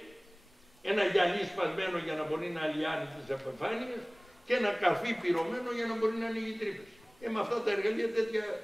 ένα γυαλί σπασμένο για να μπορεί να αλλιάνει τις επιφάνειες και ένα καρφί πυρωμένο για να μπορεί να ανοίγει τρύπες. Και με αυτά τα εργαλεία τέτοια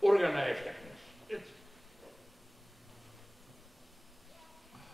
όργανα έφτιαχνες. Έτσι.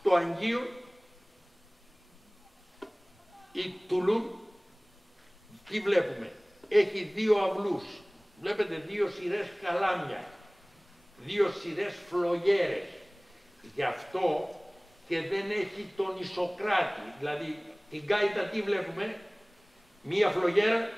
Το Αγγείο η Τουλούν τι βλέπουμε; Έχει δύο αυλούς. Βλέπετε δύο σειρές καλάμια. Δύο σειρές φλογέρες. Γι' αυτό και δεν έχει τον Ισοκράτη. Δηλαδή την κάιτα τι βλέπουμε; Μία φλογέρα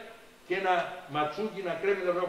και ένα ματσούκι να κρέμει εδώ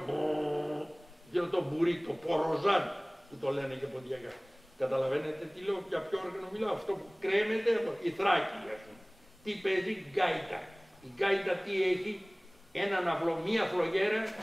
και το μπουρί, το ποροζάν που το λένε και ποντιακά. Καταλαβαίνετε τι λέω, για ποιο όργανο μιλάω; Αυτό που κρέμεται, η θράκη ας πούμε. Τι παίζει; Γκάιτα. Η γκάιτα τι έχει, έναν αυλό, μία φλογέρα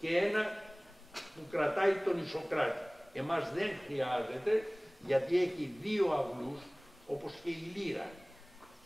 και ένα που κρατάει τον Ισοκράτη. Εμάς δεν χρειάζεται γιατί έχει δύο αυλούς όπως και η λύρα.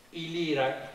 Η λύρα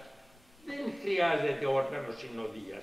δεν χρειάζεται όργανο συνοδείας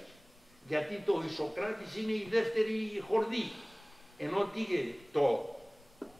γιατί το Ισοκράτης είναι η δεύτερη χορδή. Ενώ τι το,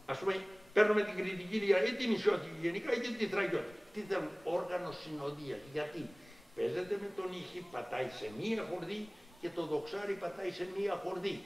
ας πούμε, παίρνουμε την κριτική λύρα ή την ισιωτική γενικά ή την θραγιώτικη. Τι θέλουν, όργανο συνοδείας. Γιατί; Παίζεται με τον ήχη, πατάει σε μία χορδή και το δοξάρι πατάει σε μία χορδή.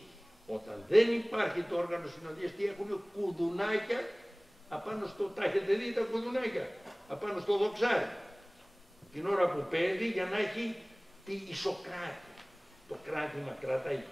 Όταν δεν υπάρχει το όργανο συνοδείας, τι έχουν κουδουνάκια απάνω στο, τα έχετε δει τα κουδουνάκια, απάνω στο δοξάρι. Την ώρα που παίζει για να έχει τη ισοκράτη. Το κράτημα κρατάει.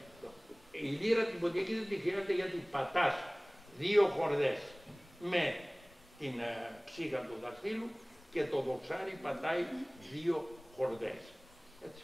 Η λύρα την ποντιακή δεν τη χρειάζεται γιατί πατάς δύο χορδές με την ε, ψύχα του δαχτύλου και το δοξάρι πατάει δύο χορδές. Έτσι.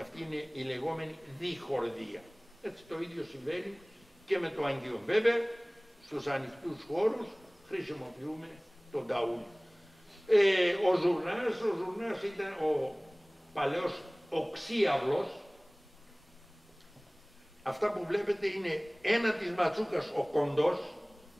Αυτή είναι η λεγόμενη διχορδία. Έτσι το ίδιο συμβαίνει και με το αγγείο. Βέβαια, στους ανοιχτούς χώρους χρησιμοποιούμε τον ταούλ. Ε, ο Ζουρνάς, ο Ζουρνάς ήταν ο παλαιός οξύαυλος. Αυτά που βλέπετε είναι ένα της Ματσούκας ο κοντός,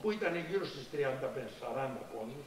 που ήταν γύρω στις 35-40 πόντους,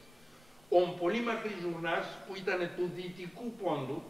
ο πολύ μακρύς Ζουρνάς που ήταν του δυτικού πόντου,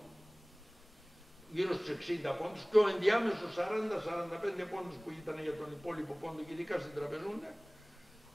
γύρω στους 60 πόντους και ο ενδιάμεσος 40-45 πόντους που ήταν για τον υπόλοιπο πόντο και ειδικά στην τραπεζούνα,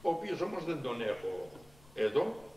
ο οποίος όμως δεν τον έχω εδώ.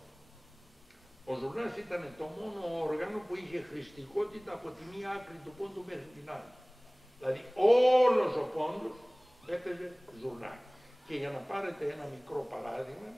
Ο Ζουρνάς ήταν το μόνο όργανο που είχε χρηστικότητα από τη μία άκρη του πόντου μέχρι την άλλη. Δηλαδή όλος ο πόντος έπαιζε Ζουρνά. Και για να πάρετε ένα μικρό παράδειγμα,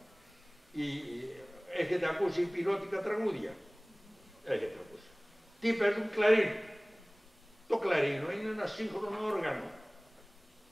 η, έχετε ακούσει υπηρώτικα τραγούδια; Έχετε ακούσει. Τι παίζουν κλαρίνο. Το κλαρίνο είναι ένα σύγχρονο όργανο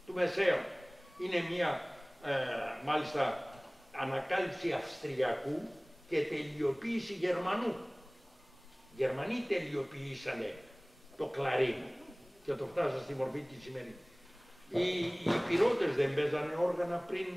του Μεσαίου. Είναι μια ε, μάλιστα ανακάλυψη Αυστριακού και τελειοποίηση Γερμανού. Γερμανοί τελειοποιήσανε το κλαρίνο και το φτάσανε στη μορφή της σημερινής. Οι, οι πυρότες δεν παίζανε όργανα πριν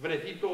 βρεθεί το,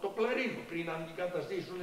το κλαρίνο, πριν αντικαταστήσουν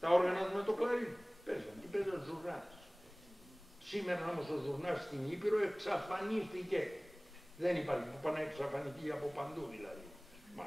τα όργανα με το κλαρίνο. Παίζανε, τι παίζανε ζουρνάς. Σήμερα όμως ο ζουρνάς στην Ήπειρο εξαφανίστηκε. Δεν υπάρχει που πάνε να εξαφανιστεί από παντού δηλαδή. Μα,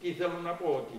τι θέλω να πω, ότι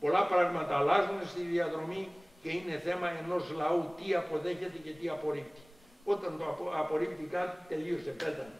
πολλά πράγματα αλλάζουν στη διαδρομή και είναι θέμα ενός λαού τι αποδέχεται και τι απορρίπτει. Όταν το απο, απορρίπτει κάτι τελείωσε, πέθανε.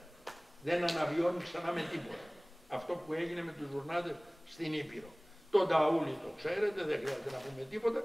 Δεν αναβιώνει ξανά με τίποτα. Αυτό που έγινε με τους ζουρνάδες στην Ήπειρο. Τον Ταούλη το ξέρετε, δεν χρειάζεται να πούμε τίποτα.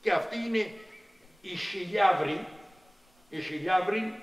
Και αυτή είναι η χιλιάβρη, η χιλιάβρη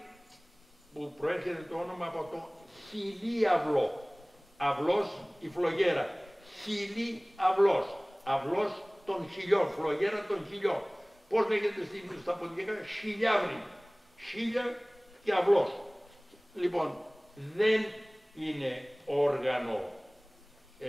που προέρχεται το όνομα από το χιλίαυλο. Αυλός η φλογέρα. Χιλί αυλός. Αυλός των χιλιών, φλογέρα των χιλιών. Πώς λέγεται στην, στα ποντιακά, χιλιάβρη. Χίλια και αυλός. Λοιπόν, δεν είναι όργανο ε,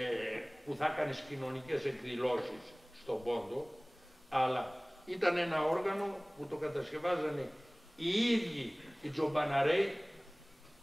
που θα κάνεις κοινωνικές εκδηλώσεις στον πόντο, αλλά ήταν ένα όργανο που το κατασκευάζανε οι ίδιοι οι τζομπαναρέοι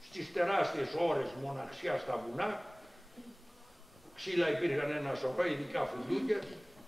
στις τεράστιες ώρες μοναξιά στα βουνά, ξύλα υπήρχαν ένα σοφά, ειδικά φουντούκια,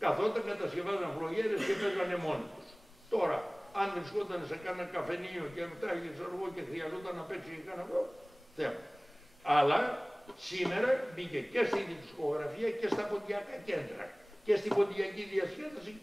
καθόταν, κατασκευάζαν φλογέρες και παίζανε μόνοι τους. Τώρα, αν βρισκόταν σε κάνα καφενείο και μετά εγώ και χρειαζόταν να παίξει και κάνα θέμα. Αλλά σήμερα μπήκε και στη δισκογραφία και στα ποντιακά κέντρα και στην ποντιακή διασκέδαση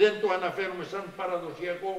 δεν το αναφέρουμε σαν παραδοσιακό,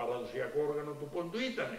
παραδοσιακό όργανο του πόντου ήτανε.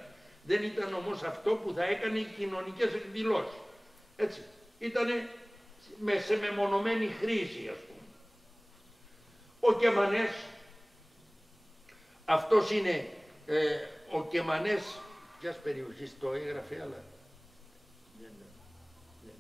Δεν ήταν όμως αυτό που θα έκανε οι κοινωνικές εκδηλώσεις. Έτσι. Ήτανε με, σε μεμονωμένη χρήση ας πούμε. Ο Κεμανές αυτός είναι ε, ο Κεμανές ποιας περιοχής το έγραφε, αλλά δεν, δεν.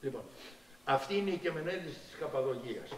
Λοιπόν, αυτή είναι η Κεμενέδης της Καπαδογίας.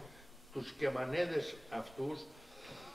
Τους Κεμανέδες αυτούς,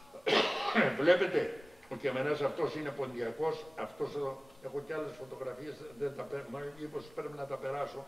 βλέπετε, ο Κεμενές αυτός είναι ποντιακός, αυτός εδώ, έχω και άλλες φωτογραφίες, δεν τα, μήπως πρέπει να τα περάσω.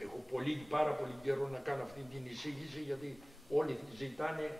Έχω πολύ, πάρα πολύ καιρό να κάνω αυτή την εισήγηση, γιατί όλοι ζητάνε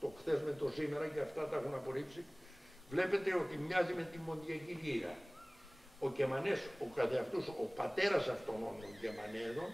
το χθες με το σήμερα και αυτά τα έχουν απορρίψει. Βλέπετε ότι μοιάζει με τη Μοντιακή Λύρα. Ο Κεμανές, ο καθεαυτούς, ο πατέρας αυτών των Κεμανέδων,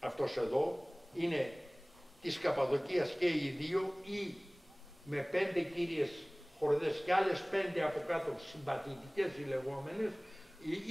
αυτός εδώ, είναι της Καπαδοκίας και οι δύο ή με πέντε κύριες χορδές και άλλες πέντε από κάτω συμπαθητικές οι λεγόμενες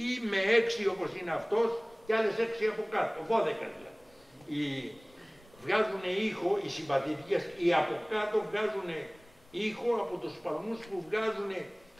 ή, με έξι όπως είναι αυτός και άλλες έξι από κάτω, δώδεκα δηλαδή. Οι, βγάζουν ήχο, οι συμπαθητικές, οι από κάτω βγάζουν ήχο από τους παλμούς που βγάζουν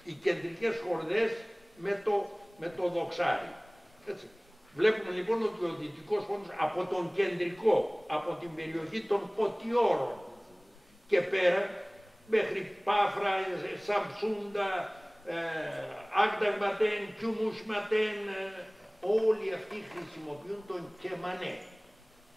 οι κεντρικές χορδές με το, με το δοξάρι. Έτσι. Βλέπουμε λοιπόν ότι ο δυτικός πόντος από τον κεντρικό, από την περιοχή των ποτιόρων και πέρα μέχρι Πάφρα, Σαμψούντα, ε, Άγδαγματέν, Κιουμουσματέν, ε, όλοι αυτοί χρησιμοποιούν τον κεμανέ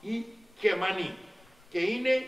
ή κεμανί. Και είναι,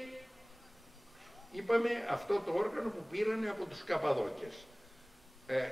είπαμε, αυτό το όργανο που πήρανε από τους Καπαδόκες. Ε,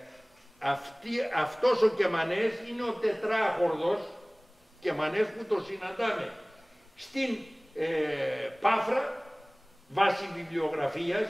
αυτή, αυτός ο κεμανές είναι ο τετράχορδος κεμανές που το συναντάμε στην ε, Πάφρα, βάσει βιβλιογραφίας,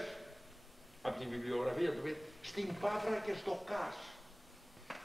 από τη βιβλιογραφία του στην Πάφρα και στο ΚΑΣ,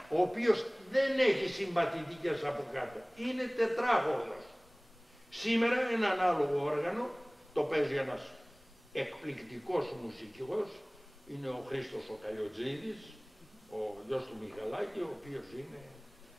ο οποίος δεν έχει συμπατητικές από κάτω, είναι τετράχορδος. Σήμερα ένα ανάλογο όργανο, το παίζει ένας εκπληκτικός μουσικός, είναι ο Χρήστος ο Καλιοτζίδης, ο γιος του Μιχαλάκη, ο οποίος είναι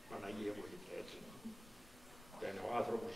Παναγία Βοήθεια, έτσι. Είναι ο άνθρωπος,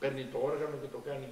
παίρνει το όργανο και το κάνει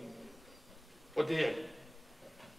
ό,τι θέλει.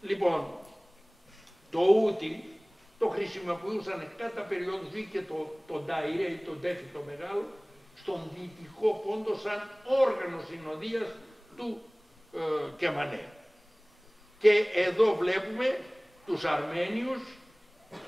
Λοιπόν, το ούτι το χρησιμοποιούσαν κατά περιόδους ή και το, το νταϊρέ ή το ντέφι το μεγάλο στον δυτικό πόντο σαν όργανο συνοδείας του ε, Κεμανέ. Και εδώ βλέπουμε τους Αρμένιους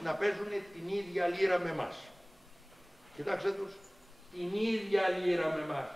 να παίζουν την ίδια λύρα με μας. Κοιτάξτε τους, την ίδια λύρα με μας.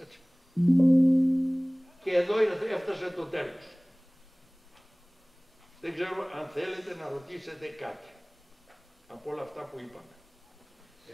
Έτσι. Και εδώ έφτασε το τέλος. Δεν ξέρω αν θέλετε να ρωτήσετε κάτι από όλα αυτά που είπαμε.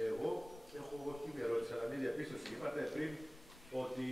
Εγώ έχω όχι μια ερώτηση, αλλά μια διαπίστωση. Είπατε πριν ότι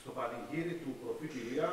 στο πανηγύρι του προφήτη Ηλία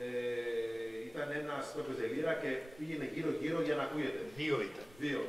ε, ήταν ένας που λύρα και πήγαινε γύρω-γύρω για να ακούγεται. Δύο ήταν. Δύο.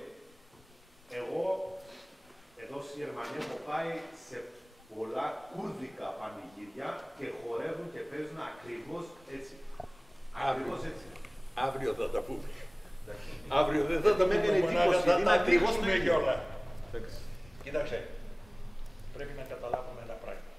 Εγώ εδώ στη Γερμανία έχω πάει σε πολλά κουρδικά πανηγύρια και χορεύουν και παίζουν ακριβώς έτσι. Αύριο. Αύριο θα τα πούμε. Αύριο δεν θα τα πούμε εντύπωση. Θα τα δείξουμε κιόλα. Κοίταξε, πρέπει να καταλάβουμε ένα πράγμα.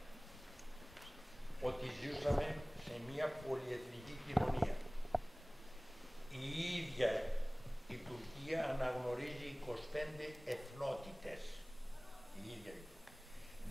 Ότι ζούσαμε σε μια πολυεθνική κοινωνία. Η ίδια η Τουρκία αναγνωρίζει 25 εθνότητες. Η ίδια.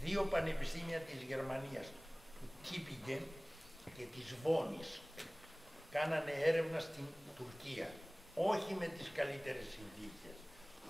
Δύο πανεπιστήμια της Γερμανίας, του Τίπιγκεν και της Βόνης, κάνανε έρευνα στην Τουρκία. Όχι με τις καλύτερες συνθήκες,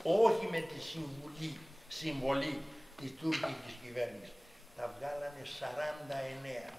όχι με τη συμβουλή, συμβολή της τουρκικής κυβέρνησης. Τα βγάλανε 49.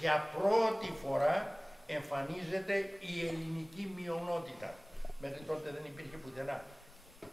Για πρώτη φορά εμφανίζεται η ελληνική μειονότητα. Μέχρι τότε δεν υπήρχε πουθενά.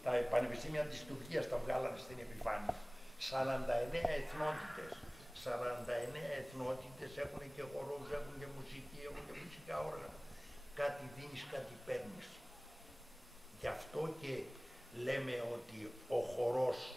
Τα πανεπιστήμια της Τουρκίας τα βγάλανε στην επιφάνεια. 49 εθνότητες. 49 εθνότητες έχουν και χορούς, έχουν και μουσική, έχουν και μουσικά όργανα κάτι δίνεις, κάτι παίρνεις. Γι' αυτό και λέμε ότι ο χορός,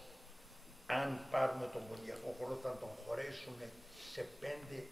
αν πάρουμε τον ποντιακό χορό, θα τον χωρέσουμε σε πέντε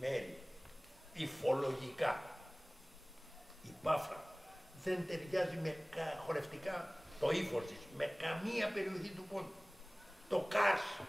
μέρη, υφολογικά. Η πάφρα δεν ταιριάζει με χορευτικά το ύφος της, με καμία περιοχή του πόντου. Το Κάρς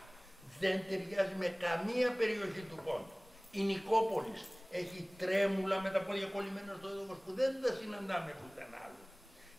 δεν ταιριάζει με καμία περιοχή του πόντου. Η Νικόπολης έχει τρέμουλα με τα πόδια κολλημένα στο έδαφος που δεν τα συναντάμε πουθενά άλλο.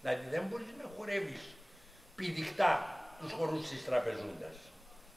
Δηλαδή δεν μπορείς να χορεύεις πηδικτά τους χορούς της τραπεζούντας.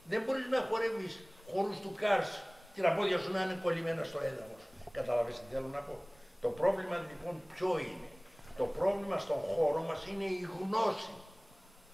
Δεν μπορείς να χορεύεις χορούς του Κάρς και τα πόδια σου να είναι κολλημένα στο έδαφος. Καταλαβες τι θέλω να πω. Το πρόβλημα λοιπόν ποιο είναι; Το πρόβλημα στον χώρο μας είναι η γνώση.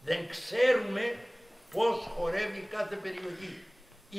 Δεν ξέρουμε πώς χορεύει κάθε περιοχή.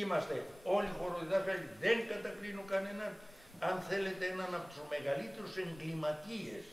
Είμαστε όλοι χωροδιδάσκαλοι, δεν κατακρίνω κανέναν. Αν θέλετε έναν από τους μεγαλύτερους εγκληματίες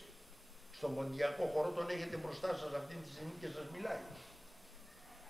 στον ποντιακό χώρο τον έχετε μπροστά σας αυτή τη στιγμή και σας μιλάει.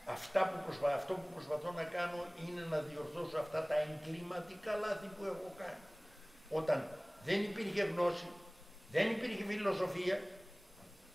Αυτά που προσπα... Αυτό που προσπαθώ να κάνω είναι να διορθώσω αυτά τα εγκληματικά λάθη που έχω κάνει. Όταν δεν υπήρχε γνώση, δεν υπήρχε φιλοσοφία,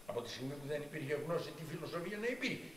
από τη στιγμή που δεν υπήρχε γνώση, τι φιλοσοφία να υπήρχε.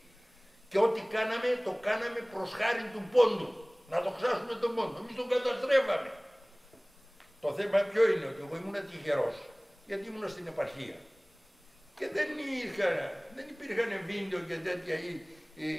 Και ό,τι κάναμε, το κάναμε προς χάρη του πόντου. Να το ξάσουμε τον πόντο. Εμείς τον καταστρέφαμε. Το θέμα ποιο είναι, ότι εγώ ήμουν τυχερός, γιατί ήμουν στην επαρχία. Και δεν, είχα, δεν υπήρχαν βίντεο και τέτοια ή, ή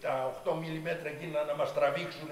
τα 8 μιλιμέτρα εκείνα να μας τραβήξουν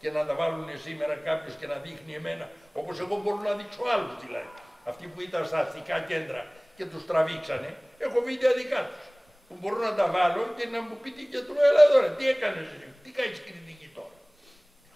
και να τα βάλουν σήμερα κάποιος και να δείχνει εμένα, όπως εγώ μπορώ να δείξω άλλους δηλαδή. Αυτοί που ήταν στα αστικά κέντρα και τους τραβήξανε, έχω βίντεο δικά τους. Που μπορώ να τα βάλω και να μου πει και του έλα εδώ τι έκανες εσύ, τι κάνεις κριτική τώρα.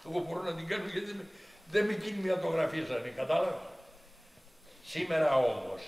Εγώ μπορώ να την κάνω γιατί δεν, δεν με κινηματογραφίζανε, κατάλαβα. Σήμερα όμως,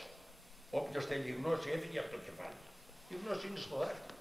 όποιος θέλει γνώση έφυγε από το κεφάλι. Η γνώση είναι στο δάχτυλο.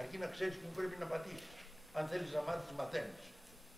Αρκεί να ξέρεις που πρέπει να πατήσεις. Αν θέλεις να μάθεις, μαθαίνεις.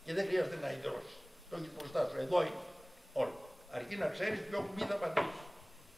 Και δεν χρειάζεται να ιδρώσεις. Το έχεις μπροστά σου. Εδώ είναι όλο. Αρκεί να ξέρεις ποιο κουμπί θα πατήσεις.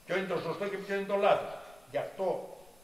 Ποιο είναι το σωστό και ποιο είναι το λάθος. Γι' αυτό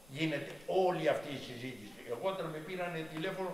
γίνεται όλη αυτή η συζήτηση. Εγώ όταν με πήραν τηλέφωνο,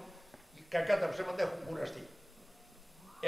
κακά τα ψέματα έχω κουραστεί.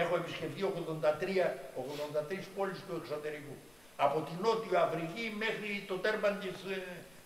Έχω επισκεφτεί 83, 83 πόλεις του εξωτερικού. Από την Νότια Αφρική μέχρι το τέρμαν της ε,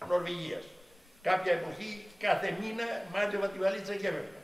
Νορβηγίας. Κάποια εποχή κάθε μήνα μάζευα τη βαλίτσα και έβγαινα.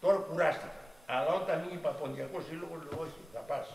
Τώρα κουράστηκα. Αλλά όταν είπα ποντιακός σύλλογος, λέω όχι, θα πας.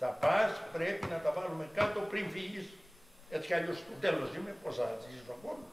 Θα πας, πρέπει να τα βάλουμε κάτω πριν φύγεις. Έτσι κι αλλιώς στο τέλος είμαι, πώς θα ζήσω ακόμα.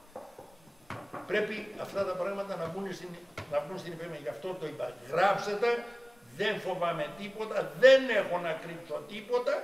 Πρέπει αυτά τα πράγματα να μπουν στην, να μπουν στην υπέρμη. Γι' αυτό το είπα. Γράψτε τα, δεν φοβάμαι τίποτα, δεν έχω να κρύψω τίποτα.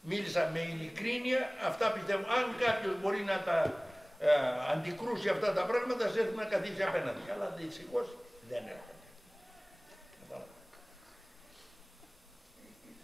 Μίλησα με ειλικρίνεια, αυτά πιστεύω. Αν κάποιος μπορεί να τα ε, αντικρούσει αυτά τα πράγματα, σε έρθει να καθίσει απέναντι. Αλλά δυστυχώς δεν έχω.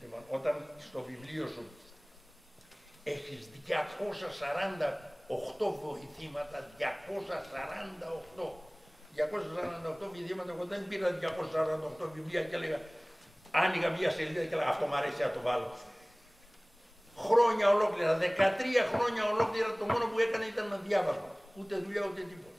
Λοιπόν, όταν στο βιβλίο σου έχεις 248 βοηθήματα, 248. 248 βιβλήματα, εγώ δεν πήρα 248 βιβλία και έλεγα, άνοιγα μία σελίδα και έλεγα αυτό μου αρέσει να το βάλω. Χρόνια ολόκληρα, 13 χρόνια ολόκληρα το μόνο που έκανε ήταν ένα διάβασμα. Ούτε δουλειά ούτε τίποτα.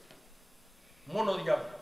Μόνο διάβασμα.